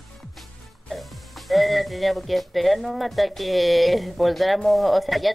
Eh, Teníamos que esperarnos hasta que volvamos, o sea, ya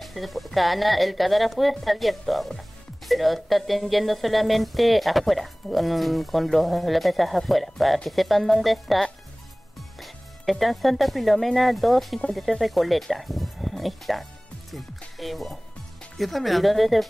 el Cadara Food está abierto ahora, pero está atendiendo solamente afuera, con, con los, las mesas afuera, para que sepan dónde está. Está en Santa Filomena 253 Recoleta, ahí está. Sí. Y, bueno, Y ¿y también, dónde se,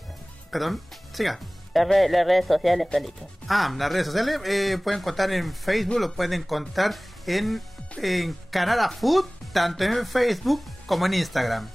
perdón, siga. las, redes, las redes sociales, Carlito? Ah, las redes sociales eh, pueden encontrar en Facebook, lo pueden encontrar en, en Canara Food, tanto en Facebook como en Instagram.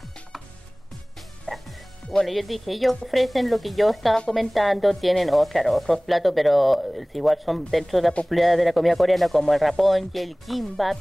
Bueno, yo dije, ellos ofrecen lo que yo estaba comentando, tienen, oh, claro, otros platos, pero igual son dentro de la popularidad de la comida coreana, como el raponje, el kimbap,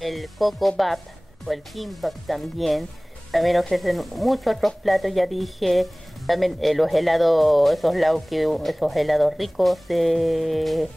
el kokobap, o el kimbap también. También ofrecen muchos otros platos, ya dije, también eh, los helados, esos helados, que, esos helados ricos de...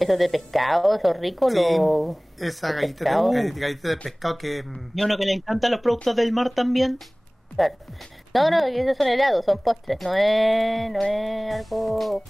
Esos de pescado, esos ricos, Sí, los... esa de galleta pescado. de, galleta de pescado que... mm, Y uno que le encantan los productos del mar también. Claro. No, no, esos son helados, son postres, no es, no es algo,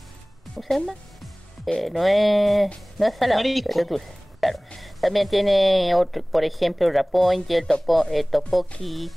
¿cómo se llama? Eh, no es, no es salado, es dulce, claro. También tiene otro, por ejemplo, el raponje, el topo, el topoki,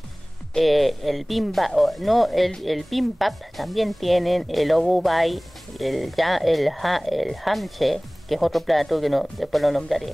eh, el bimba, o, no, el, el bimbap también tienen, el obubai, el ya, el, ha, el hamche, que es otro plato que no, después lo nombraré.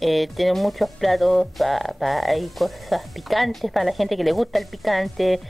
Eh, tienen muchos platos, para hay cosas picantes para la gente que le gusta el picante,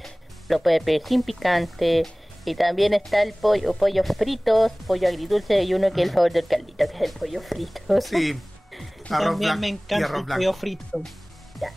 lo puede pedir sin picante. Y también está el pollo, pollo fritos, pollo agridulce y uno que es el favor del Carlito, que es el pollo frito. Sí. Arroz también me encanta arroz el pollo frito. Ya.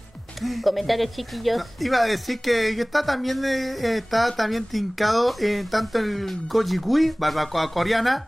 Comentarios chiquillos. No, iba a decir que está también eh, está también tincado eh, tanto el goji gui, barbacoa coreana,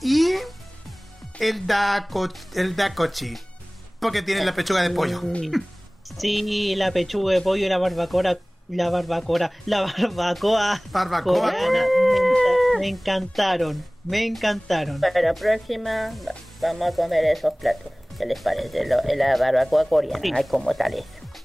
y el dako, el dakochi, porque tiene la pechuga de pollo. Sí. Sí, la pechuga de pollo y la barbacoa, la barbacoa, la barbacoa Barbacoa. coreana. Me encanta. Me encantaron, me encantaron. Para la próxima va- vamos a comer esos platos. ¿Qué les parece? Lo- la barbacoa coreana, Sí. ay, como tal es.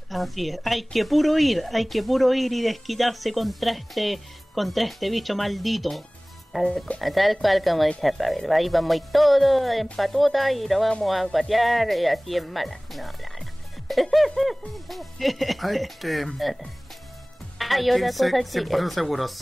Así es, hay que puro ir, hay que puro ir y desquitarse contra este, contra este bicho maldito. Tal, cu- tal cual como dice Ravel, ahí vamos a ir todo en patota y lo vamos a guatear eh, así en mala. No, no, Hay que. Ah, y otra cosa, 100% chiquillos. seguros.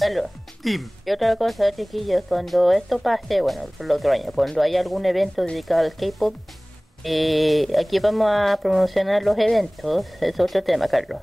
Y otra cosa, chiquillos, cuando esto pase, bueno, por el otro año, cuando haya algún evento dedicado al K-pop, eh, aquí vamos a promocionar los eventos. Es otro tema, Carlos.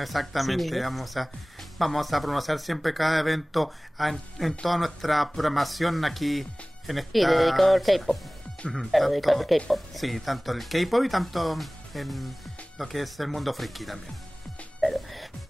Exactamente, Sí. vamos a vamos a pronunciar siempre cada evento en, en toda nuestra programación aquí en esta Sí, dedicado al K-pop. Ujú, Claro, dedicado al tanto, K-pop. sí, tanto el K-pop y tanto en lo que es el mundo friki también. Claro.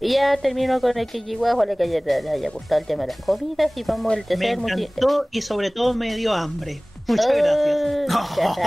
Y ya termino con el Kijiwa, ojalá que haya- les haya gustado el tema de las comidas y vamos al Me tercer multi- encantó y sobre todo me dio hambre. Muchas Oh. gracias.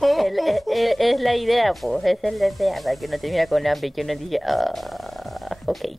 es, es- es- es la idea, pues, esa es la idea, para que uno termine con hambre y que uno diga, ah, ok. Eh,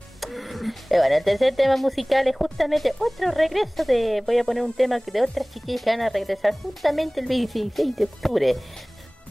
bueno, el tercer tema musical es justamente otro regreso de, voy a poner un tema de otras chiquillas que van a regresar justamente el 26 de octubre.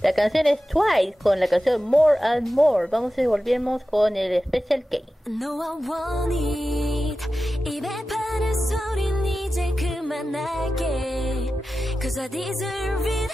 La canción es Twice con la canción More and More. Vamos y volvemos con el Special K. 너와 원잇 입에 바른 소린 이제 그만할게 Cause I deserve it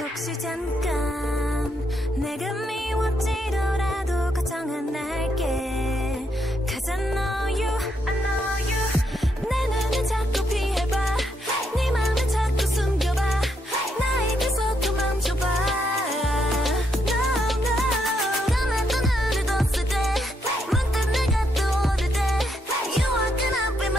혹시 잠깐 내가 미워지더라도 걱정 안 할게 Cause I know you 내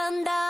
그러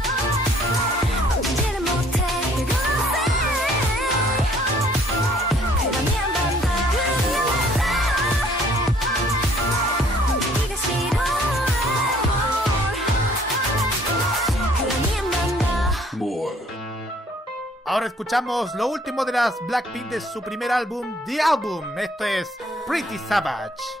escuchamos lo último de las Blackpink de su primer álbum, The Album. Esto es Pretty Savage.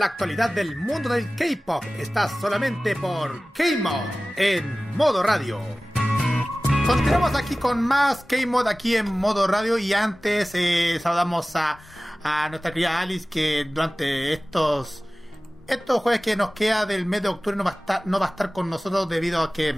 La actualidad del mundo del K-pop está solamente por K-Mod en modo radio. Continuamos aquí con más K-Mod aquí en modo radio y antes eh, saludamos a, a nuestra querida Alice que durante estos estos jueves que nos queda del mes de octubre no va a estar, no va a estar con nosotros debido a que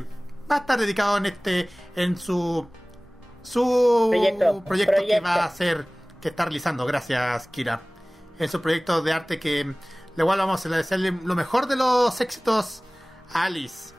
va a estar dedicado en este en su su Proyecto, proyecto, que va a hacer que está realizando. Gracias, Kira. En su proyecto de arte que le igual vamos a desearle lo mejor de los éxitos a Alice.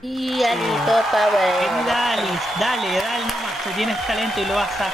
Y Anito Power. Querida Alice, dale, dale nomás, tú tienes talento y lo vas a,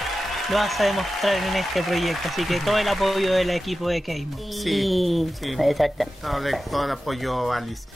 lo vas a demostrar en este proyecto. Así que todo el apoyo del equipo de Keimo. Sí, sí. Exactamente. Todo el, todo el apoyo, Alice.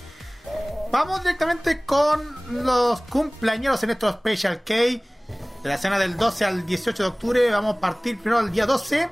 Vamos directamente con los cumpleaños en estos Special K. De la semana del 12 al 18 de octubre. Vamos a partir primero el día 12.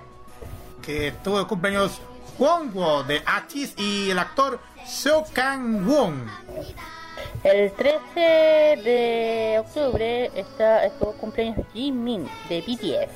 Que tuvo de cumpleaños Wongo de Atis y el actor Seo Kang Won. El 13 de octubre está estuvo cumpleaños Jimin de BTS.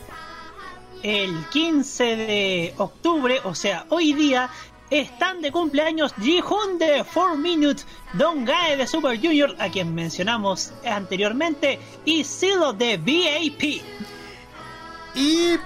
El 15 de octubre, o sea, hoy día, están de cumpleaños Ji-Hoon de 4 Minutes, Don Gae de Super Junior, a quien mencionamos anteriormente, y Silo de BAP. Y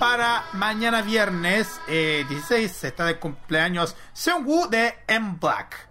para mañana viernes eh, 16 está de cumpleaños Seungwoo de M Black.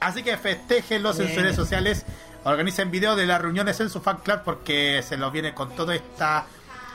Así que festejenlos en sus redes sociales. Organicen videos de las reuniones en su fan club porque se los viene con toda esta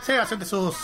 celebración de sus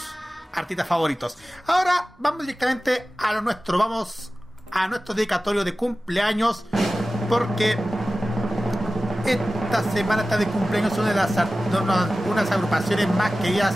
artistas favoritos. Ahora vamos directamente a lo nuestro. Vamos a nuestro dedicatorio de cumpleaños porque esta semana está de cumpleaños una de las ar- de una- unas agrupaciones más queridas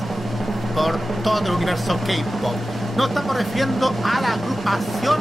por todo el universo K-pop. Nos estamos refiriendo a la agrupación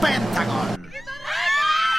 Pentagon.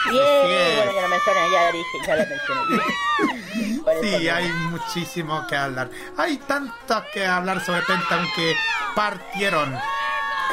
Bien, es. bueno, ya lo mencioné, ya lo dije, ya lo mencioné. Por eso Sí, no. hay muchísimo que hablar. Hay tanto que hablar sobre Pentagon que partieron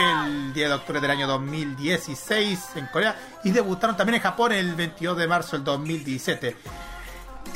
el 10 de octubre del año 2016 en Corea y debutaron también en Japón el 22 de marzo del 2017.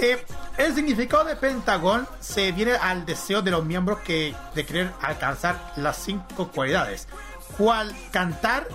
Eh, el significado de Pentagon se viene al deseo de los miembros que de querer alcanzar las cinco cualidades, cual cantar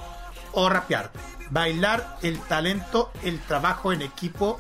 o rapear, bailar, el talento, el trabajo en equipo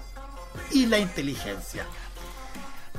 y la inteligencia.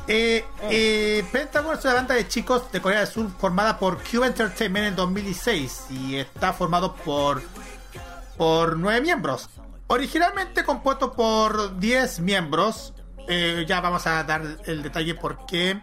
Eh, eh, Pentagon es una banda de chicos de Corea del Sur formada por Cube Entertainment en 2016 y está formado por por nueve miembros. Originalmente compuesto por 10 miembros, eh, ya vamos a dar el detalle por qué.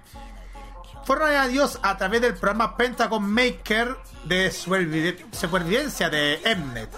Fueron añadidos a través del programa Pentagon Maker de supervivencia de Mnet.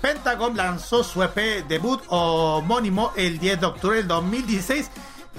Pentagon lanzó su EP debut homónimo el 10 de octubre del 2016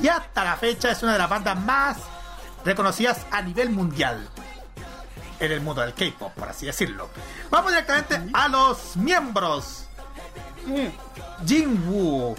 y hasta la fecha es una de las bandas más reconocidas a nivel mundial en el mundo del K-pop, por así decirlo. Vamos directamente a los miembros. Jin Woo,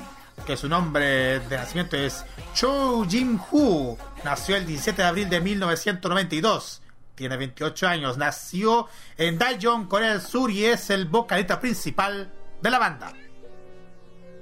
que su nombre de nacimiento es Cho Jin Woo, nació el 17 de abril de 1992. Tiene 28 años, nació en Daejeon, Corea del Sur y es el vocalista principal de la banda.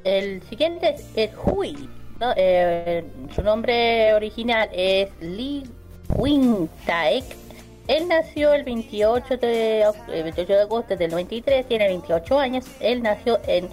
El siguiente es, es Hui. Eh, su nombre original es Lee Wing Taek. Él nació el 28 de, oc- el 28 de agosto del 93, tiene 28 años. Él nació en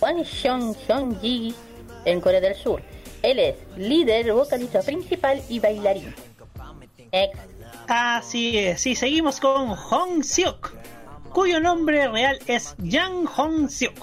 Gyeonggi, en Corea del Sur. Él es líder, vocalista principal y bailarín. Ex Así es, y seguimos con Hong Seok, cuyo nombre real es Yang Hong Seok.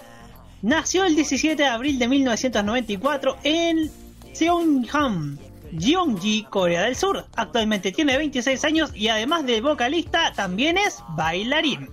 Nació el 17 de abril de 1994 en Seongham, Gyeonggi, Corea del Sur. Actualmente tiene 26 años y además de vocalista también es bailarín.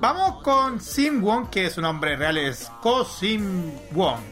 Vamos con Sim Won, que su nombre real es Ko Sim Won.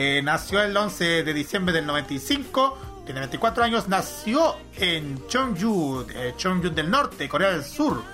Eh, nació el 11 de diciembre del 95, tiene 24 años, nació en Cheongju, eh, Cheongju del Norte, Corea del Sur,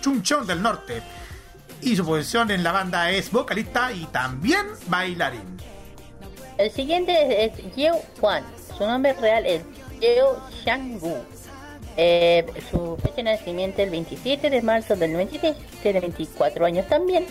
Chungcheong del Norte. Y su posición en la banda es vocalista y también bailarín. El siguiente es, es Yeo Hwan. Su nombre real es Yeo Shang-gu. Eh, su fecha de nacimiento es el 27 de marzo del 96. Tiene 24 años también.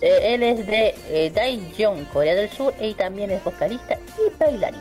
Eh, él es de eh, Daejeon, Corea del Sur, y también es vocalista y bailarín.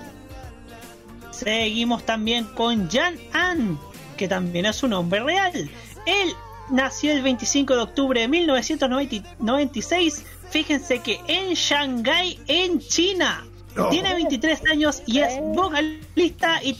Seguimos también con Jan An, que también es su nombre real. Él nació el 25 de octubre de 1996. Fíjense que en Shanghái, en China. Tiene 23 años y es vocalista y...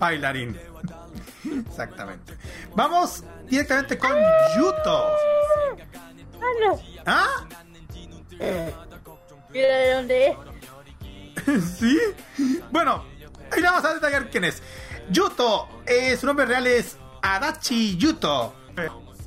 Bailarín. Exactamente. Vamos directamente con Yuto. Ah, no. ¿Ah? Mira de dónde es. ¿Sí? Bueno, ahí vamos a detallar quién es. Yuto, eh, su nombre real es Adachi Yuto.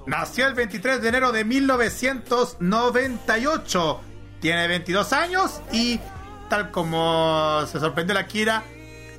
Nació el 23 de enero de 1998. Tiene 22 años y, tal como se sorprendió la Kira,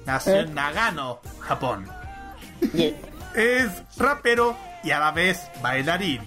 nació en Nagano, Japón. Es rapero y a la vez bailarín.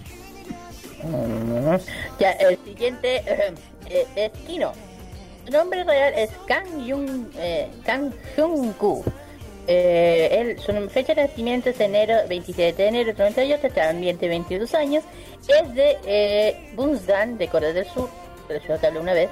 Ya, el siguiente eh, es Kino. Su nombre real es Kang Jung, eh, Kang Hyung-gu. Eh, él, su fecha de nacimiento es enero 27 de enero de 98, también tiene 22 años. Es de eh, Bunsdan, de Corea del Sur, de la ciudad que hablé una vez.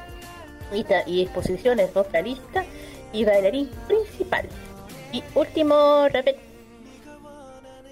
Y, y exposición es vocalista y bailarín principal. Y último, repet,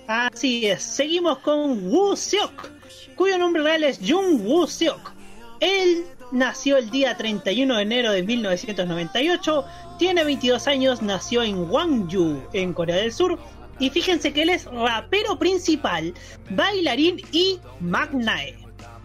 Así es, seguimos con Woo Seok, cuyo nombre real es Jung Woo Seok. Él nació el día 31 de enero de 1998, tiene 22 años, nació en Gwangju, en Corea del Sur. Y fíjense que él es rapero principal, bailarín y magnae.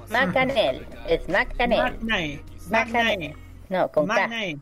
Macanel. Es Macanel. Magnae. Magnae. No, con K. Magnae.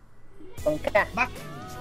Con K. Mag-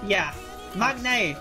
Ya. Magnae.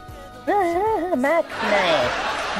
Ah, Magnael.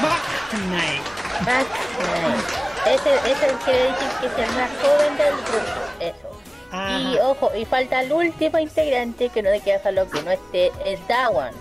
Magnae. Magnael. Ese, ese es el que dicen que es el más joven del grupo. Eso. Y ojo, y falta el último integrante que no le queda solo que no esté, es Dawan.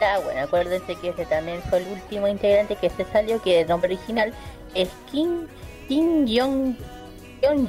Dawan, acuérdense que ese también fue el último integrante que se salió, que el nombre original es Kim, Kim Jong Jong,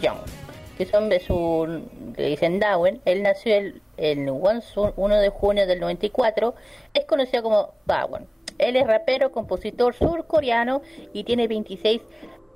que son de su, le dicen Dawen. Él nació el, el Wonsun 1 de junio del 94, es conocido como Dawan. Él es rapero, compositor surcoreano y tiene 26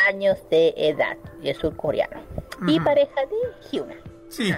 años de edad y es surcoreano. Y Ujú. pareja de Hyuna. Sí.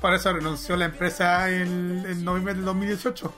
Por eso renunció la empresa en, en noviembre del 2018.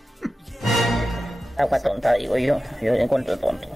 Agua tonta, digo yo. Yo encuentro tonto.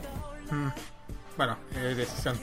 Mm, Bueno, eh, decisión.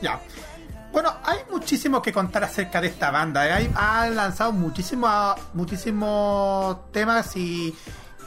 Ya. Bueno, hay muchísimo que contar acerca de esta banda. ¿eh? Hay- ha lanzado muchísimos muchísimos temas y,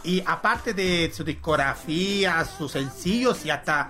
y aparte de su discografía, sus sencillos y hasta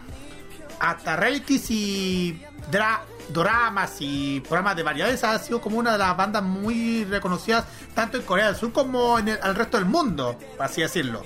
hasta realities y dra- dramas y programas de variedades ha sido como una de las bandas muy reconocidas tanto en Corea del Sur como en el, resto del mundo, por así decirlo.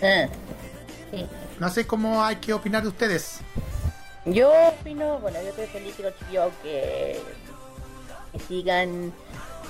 Sí. No sé cómo hay que opinar de ustedes. Yo opino, bueno, yo estoy feliz que los chiquillos que, sigan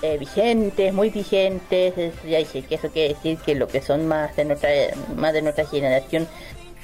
eh, vigentes, muy vigentes. Es- ya dije que eso quiere decir que lo que son más de nuestra, más de nuestra generación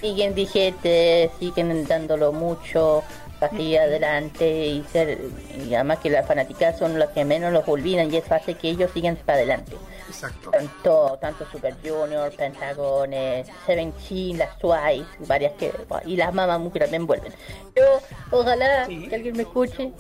siguen vigentes, siguen dándolo mucho para seguir adelante y ser, y además que las fanáticas son las que menos los olvidan y eso hace que ellos sigan para adelante. Exacto. Tanto, tanto Super Junior, Pentagon, eh, Seventeen, las Twice, varias que. y las Mamamoo que también vuelven. Yo, ojalá Sí. que alguien me escuche.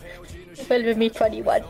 Vuelve mi 21.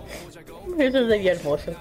Eso sería hermoso.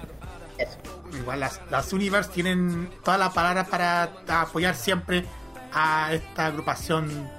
Eso. Igual las, las Universe tienen toda la palabra para apoyar siempre a esta agrupación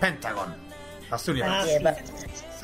Pentagon. Universe. Ah, sí. va-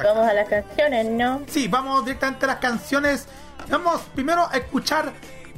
Vamos a las canciones, ¿no? Sí, vamos directamente a las canciones. Vamos primero a escuchar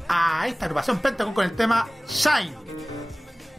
a esta agrupación Pentagon con el tema Shine.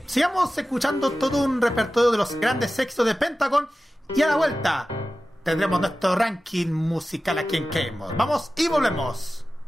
Sigamos escuchando todo un repertorio de los grandes éxitos de Pentagon y a la vuelta tendremos nuestro ranking musical aquí en K-Mod. Vamos y volvemos.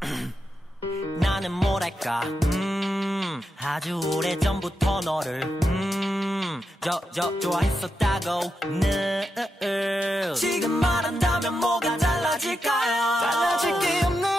음. 아주 오래 전부터 너를 음 저 저 좋아했었다고. 늘 지금 말한다면 뭐가 달라질까요? 달라질 게 없는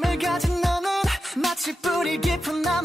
맘을 가진 너는 마치 뿌리 깊은 나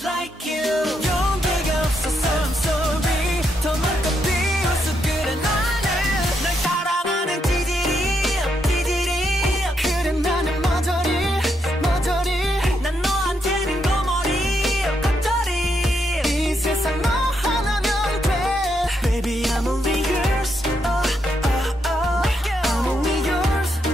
like you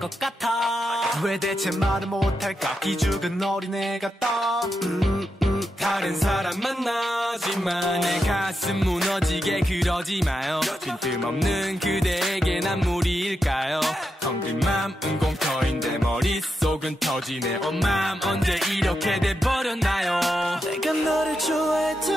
것 같아. 왜 대체 말을 못할까? 기죽은 어린애 같다 음, 음. 다른 사람 만나지만 내 가슴 무너지게 그러지 마요. 빈틈없는 그대에게 난 무리일까요? 텅빈 맘 은 공터인데 머릿속은 터지네. 엄맘 언제 이렇게 돼버렸나요? 내가 너를 좋아해도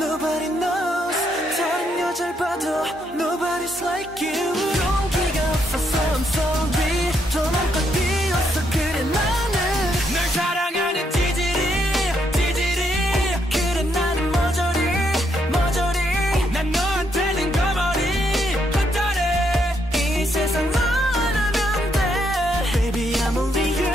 Nobody knows. 다른 여자를 봐도 Nobody's like you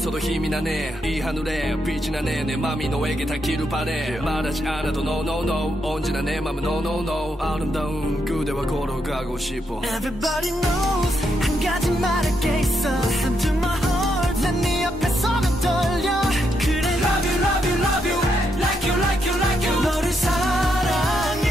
보고만 있어도 힘이 나네 이 하늘에 빛이 나네 내 맘이 너에게 닿기를 바래 말하지 않아도 no no no 언제나 내 맘은 no no no 아름다운 그대와 걸어가고 싶어 Everybody knows 한 가지 말할 게 있어 Listen to my heart 난네 앞에 서면 떨려 그래 love you love you love you Like you like you like you 너를 사랑해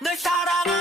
널 사랑하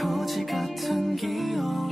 거지 같은 기억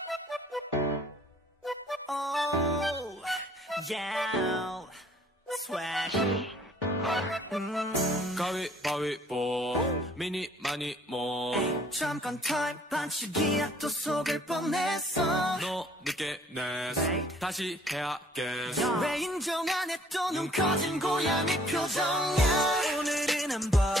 다시 해야겠어 왜 인정 안 했던 눈 커진 고양이 표정이야 오늘은 한번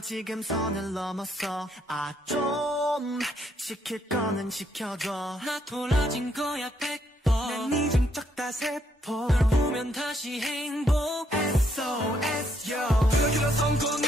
지금 선을 넘었어 아 좀 지킬 거는 지켜줘. 나 돌아진 거야 백번 난니좀 쩍다 네 세포. 널 보면 다시 행복. SOS yo. 그렇게나 성공이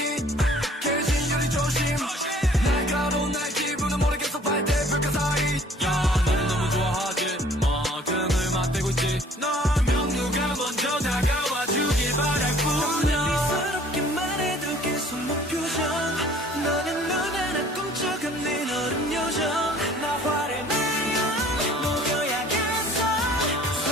깨진 유리 조심. 날가로 날 기분은 모르겠어 발대 불가 사이. 야 너는 너무 좋아하지. 마 등을 맞대고 있지. 너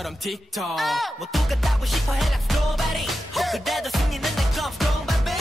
틱톡처럼 틱톡. 어. 뭐 똑같다고 싶어 해라 nobody 그래도 승리는 내 comes strong baby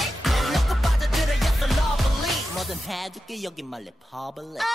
놓고 빠져들어 yes I lovely 뭐든 해줄게 여긴 말래 public 어.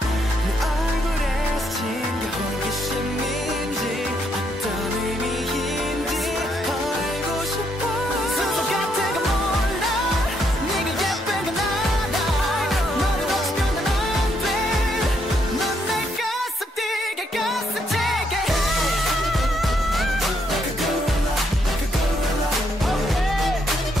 내 얼굴에 스친 게 호기심인지 어떤 의미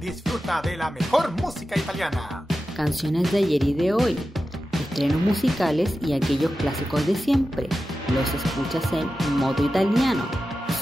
disfruta de la mejor música italiana. Canciones de ayer y de hoy, estrenos musicales y aquellos clásicos de siempre. Los escuchas en modo italiano.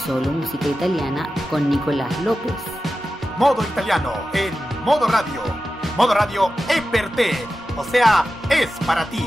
Solo música italiana con Nicolás López. Modo italiano en modo radio. Modo radio es o sea, es para ti.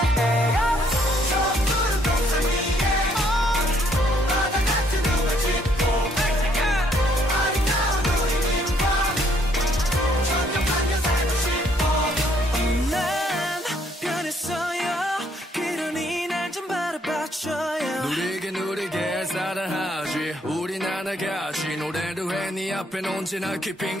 and i keep keeping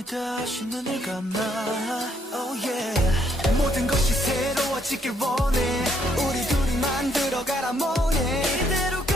밤에 다시 눈을 감아 oh yeah. 모든 것이 새로워지길 원해. 우리 둘이 만들어가라 뭐네. 이대로가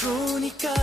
좋으니까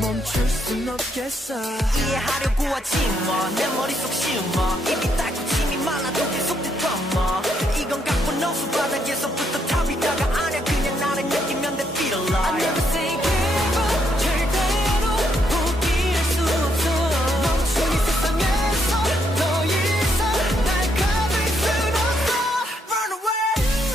멈출 순 없겠어. 이해하려고 하지 뭐내 머릿속 심어. 입이 닦고 침이 말라도 계속 뒤덮어 이건 갖고 너수 바닥에서부터 탑이다가 아냐 그냥 나를 느끼면 돼 feel like.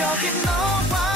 여긴 너와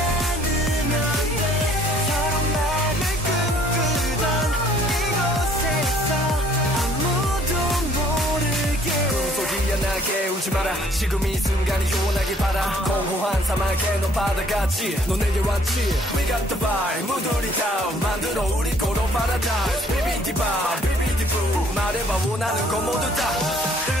지금 이 순간이 요원하길 바라. 공허한 사막에 넌 바다같이 너 내게 왔지. We got the vibe. 무더리 다운. 만들어 우리 걸어 파라다이스 비비디 바 비비디 부. 말해봐 원하는 건 모두 다.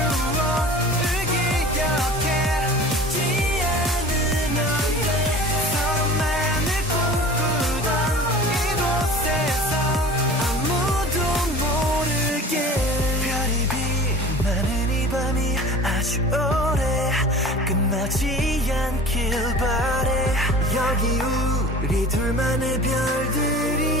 둘만의 별들이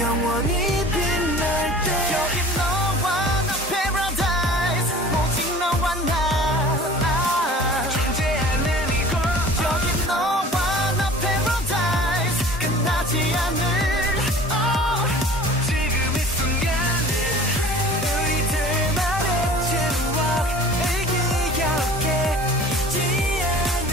영원히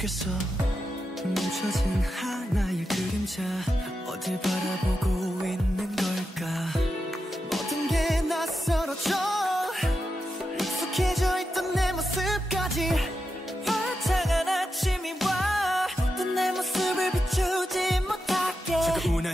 속에서 멈춰진 하나의 그림자 어딜 바라보고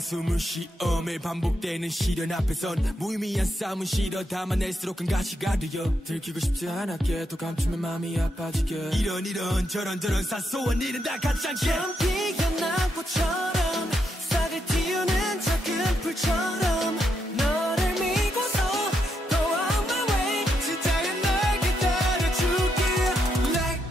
숨을 쉬어 매일 반복되는 시련 앞에선 무의미한 싸움은 싫어 담아낼수록 큰 가치가 되어 들키고 싶지 않았게 또 감추면 마음이 아파지게. 이런 이런 저런 저런 사소한 일은 다 같지 않게. 피어난 꽃처럼 싹을 틔우는 작은 불처럼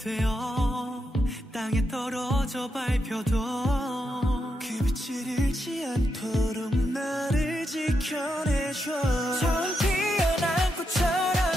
되어 땅에 떨어져 밟혀도 그 빛을 잃지 않도록 나를 지켜내줘. 처음 피어난 꽃처럼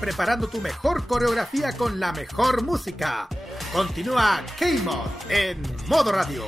preparando tu mejor coreografía con la mejor música. Continúa K-Mod en modo radio.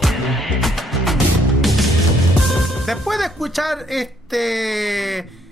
Después de escuchar este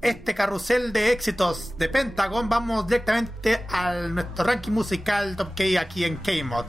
este carrusel de éxitos de Pentagon, vamos directamente a nuestro ranking musical Top K aquí en K-Mod.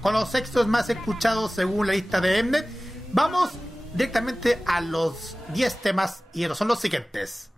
Con los éxitos más escuchados según la lista de Mnet, vamos directamente a los 10 temas y son los siguientes.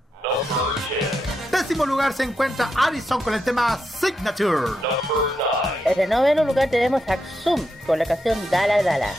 Décimo lugar se encuentra Addison con el tema Signature. En el noveno lugar tenemos a Xum con la canción Dala Dala.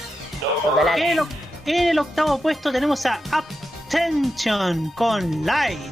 En el, oc- en el octavo puesto tenemos a Attention con Light.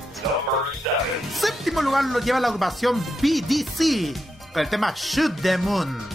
Séptimo lugar lo lleva la agrupación BDC con el tema Shoot the Moon.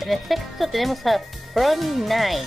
En el sexto tenemos a Front Nine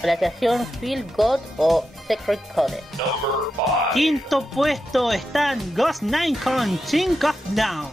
con la canción Feel God o Secret Code. Quinto puesto están Ghost Nine con Think of Down.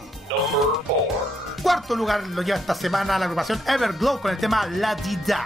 Cuarto lugar lo lleva esta semana la agrupación Everglow con el tema La Dida.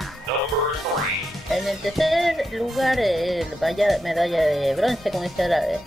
En el tercer lugar, eh, vaya medalla de bronce, como dice ahora, eh,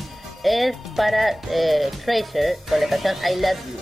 es para eh, Tracer con la canción I Love You.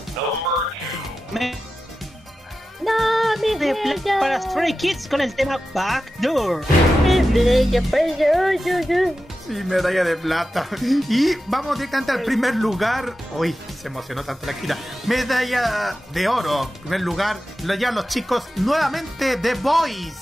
Me- No, mi de para Stray Kids con el tema Backdoor. Mi yo. Sí, medalla de plata. Y vamos directamente al primer lugar. Uy, se emocionó tanto la Kira. Medalla de oro. Primer lugar lo llevan los chicos nuevamente The Boys.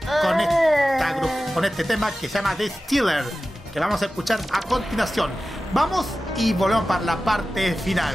Con, esta gru- con este tema que se llama The Stealer. Que vamos a escuchar a continuación. Vamos y volvemos para la parte final.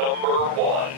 number one.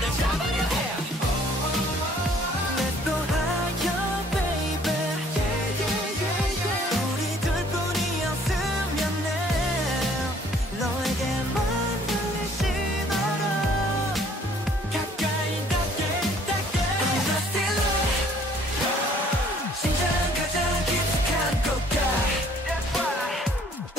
the top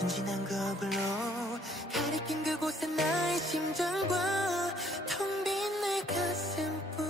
순진한 그 얼굴로 가리킨 그곳에 나의 심장과 텅 빈 내 가슴뿐.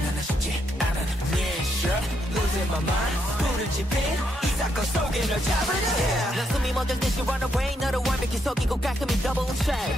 나는 쉽지 않은 미션 Losing my mind 불을 지핀 이 사건 속에 널 잡으려 해난 숨이 멎을 듯이 run away 너를 완벽히 속이고 깔끔히 double check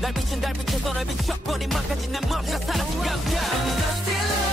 날 비춘 달빛에 손을 비춰버린 망가진 내 맘과 사라진 감정. I'm in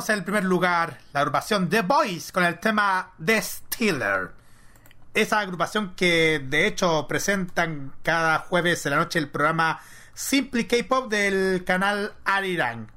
escuchamos en el primer lugar la agrupación The Boys con el tema The Stealer. Esa agrupación que de hecho presentan cada jueves en la noche el programa Simply K-Pop del canal Arirang.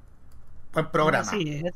Buen programa. Así es.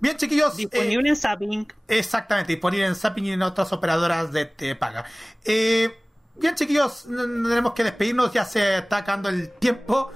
Bien, chiquillos. Disponible en Zapping. Exactamente, disponible en Zapping y en otras operadoras de te paga. Eh, bien, chiquillos, tenemos que despedirnos. Ya se está acabando el tiempo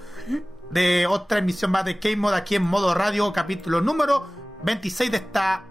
de otra emisión más de K-Mod aquí en modo radio, capítulo número 26 de esta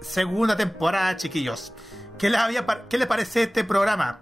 segunda temporada, chiquillos. ¿Qué les, había, qué les parece este programa?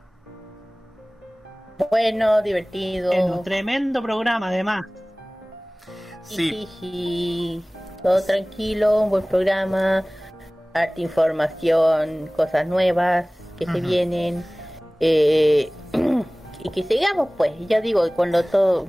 Bueno, divertido. Es un tremendo programa, además. Sí. Jiji. Todo tranquilo, un buen programa, harta información, cosas nuevas que se Ujú. vienen. eh, y que sigamos, pues. Ya digo, cuando todo.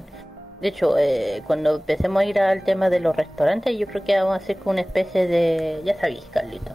De hecho, eh, cuando empecemos a ir al tema de los restaurantes, yo creo que vamos a hacer como una especie de. Ya sabéis, Carlito.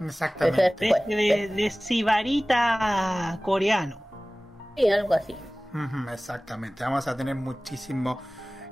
Exactamente. De, de, de sibarita coreano. Sí, algo así. Exactamente. Vamos a tener muchísimo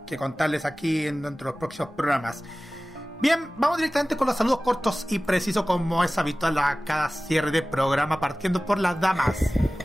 que contarles aquí en dentro de los próximos programas. Bien, vamos directamente con los saludos cortos y precisos como es habitual a cada cierre de programa, partiendo por las damas.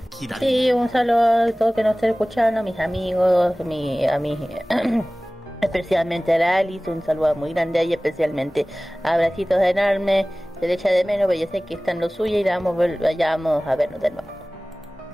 Kirari. Sí, un saludo a todos que nos estén escuchando, a mis amigos, mi, a mis, especialmente a Alice, un saludo muy grande y especialmente abracitos enormes, se le echa de menos, pero yo sé que está en lo suyo y vamos, vamos a vernos de nuevo.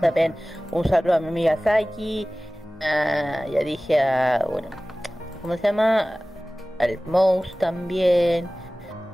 También un saludo a mi amiga Saki, a- ya dije a, bueno, ¿cómo se llama? Al Mouse también,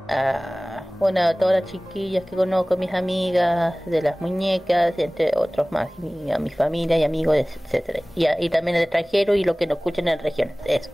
a, bueno, a todas las chiquillas que conozco, mis amigas, de las muñecas, entre otros más, y a mi familia y amigos, etcétera. Y, a- y también al extranjero y lo que nos escuchan en regiones. Eso.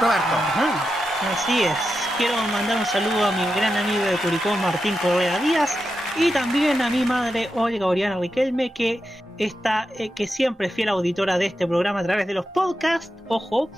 Roberto. Ajá, Así es. Quiero mandar un saludo a mi gran amigo de Curicó, Martín Correa Díaz, y también a mi madre Olga Oriana Riquelme, que está, eh, que siempre es fiel auditora de este programa a través de los podcasts, ojo,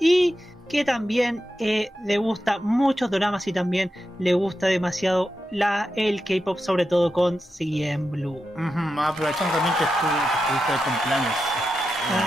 y que también eh, le gusta muchos dramas y también le gusta demasiado la, el K-pop, sobre todo con CM Blue. Ujú, aprovechando también que estu- que estuviste de cumpleaños.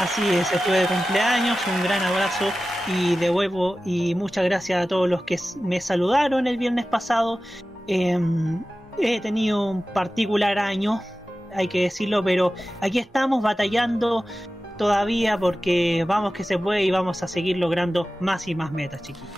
Así es, estuve de cumpleaños, un gran abrazo y de huevo y muchas gracias a todos los que me saludaron el viernes pasado. Em, he tenido un particular año, hay que decirlo, pero aquí estamos batallando todavía porque vamos que se puede y vamos a seguir logrando más y más metas, chiquillos.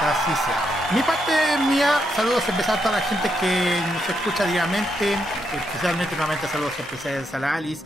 Así sea. Mi parte mía, saludos especiales a toda la gente que nos escucha diariamente, especialmente nuevamente saludos especiales a la Alice,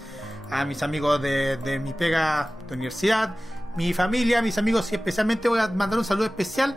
a mis amigos de, de mi pega de universidad, mi familia, mis amigos y especialmente voy a mandar un saludo especial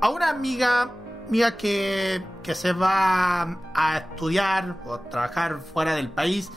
a una amiga mía que, que se va a estudiar o trabajar fuera del país,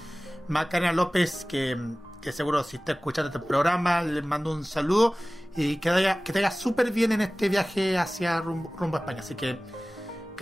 Macarena López, que, que seguro si está escuchando este programa, le mando un saludo y que te vaya, que te vaya súper bien en este viaje hacia rumbo, rumbo a España. Así que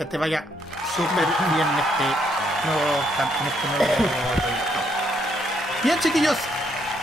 que te vaya súper bien en este nuevo, en este nuevo proyecto. Bien, chiquillos,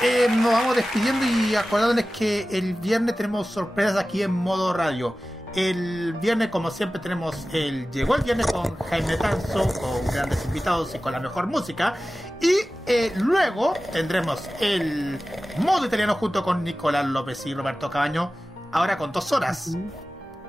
eh, nos vamos despidiendo y acordándoles que el viernes tenemos sorpresas aquí en modo radio. El viernes, como siempre, tenemos el Llegó el viernes con Jaime Tanzo, con grandes invitados y con la mejor música. Y eh, luego tendremos el modo italiano junto con Nicolás López y Roberto Cabaño, ahora con dos horas.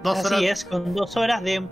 Dos Así horas. es, con dos horas de,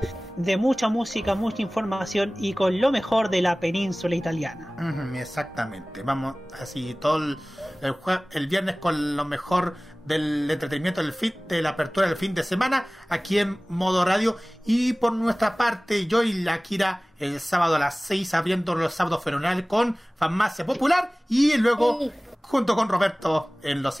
de mucha música, mucha información y con lo mejor de la península italiana. Exactamente. Vamos así todo el, el, el viernes con lo mejor del entretenimiento del fin, de la apertura del fin de semana aquí en modo radio y por nuestra parte yo y la Kira el sábado a las 6 abriendo los sábados fenomenal con Farmacia Popular y luego junto con Roberto en Los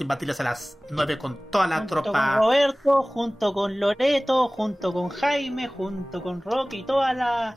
Imbatibles a las 9 con toda la Junto con tropa Roberto, junto con Loreto, junto con Jaime, junto con Rock y toda la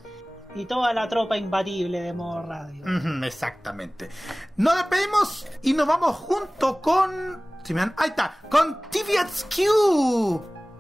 y toda la tropa imbatible de modo radio. Exactamente. Nos despedimos y nos vamos junto con. Dan- ahí está, con TVXQ.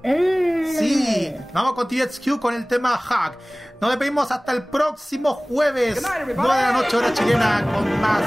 Sí, vamos con TVXQ con el tema Hack. Nos despedimos hasta el próximo jueves, 9 de la noche, hora chilena, con más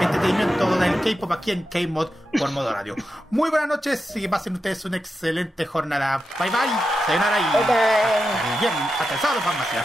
entretenimiento del K-pop aquí en K-Mod por modo radio. Muy buenas noches y que pasen ustedes una excelente jornada. Bye bye, sayonara y Bye, bye. hasta el viernes, hasta el sábado, farmacia.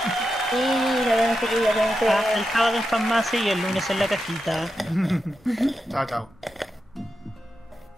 Sí, nos vemos chiquillos, cuídense. Ah, el sábado en farmacia y el lunes en la cajita. chao, chao.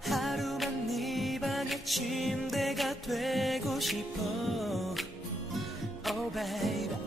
하루만 네 방의 침대가 되고 싶어. Oh baby.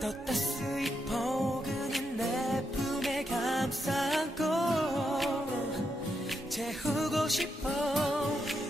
더 따스히 포근한 내 품에 감싸 안고 재우고 싶어.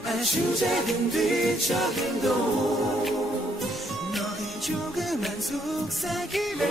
아주 작은 뒤척임도 너의 조그만 속삭임에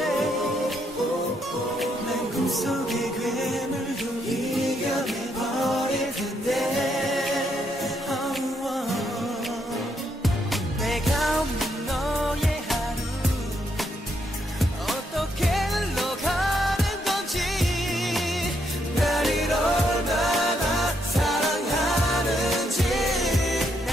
난 꿈속의 괴물도 이겨내버릴 텐데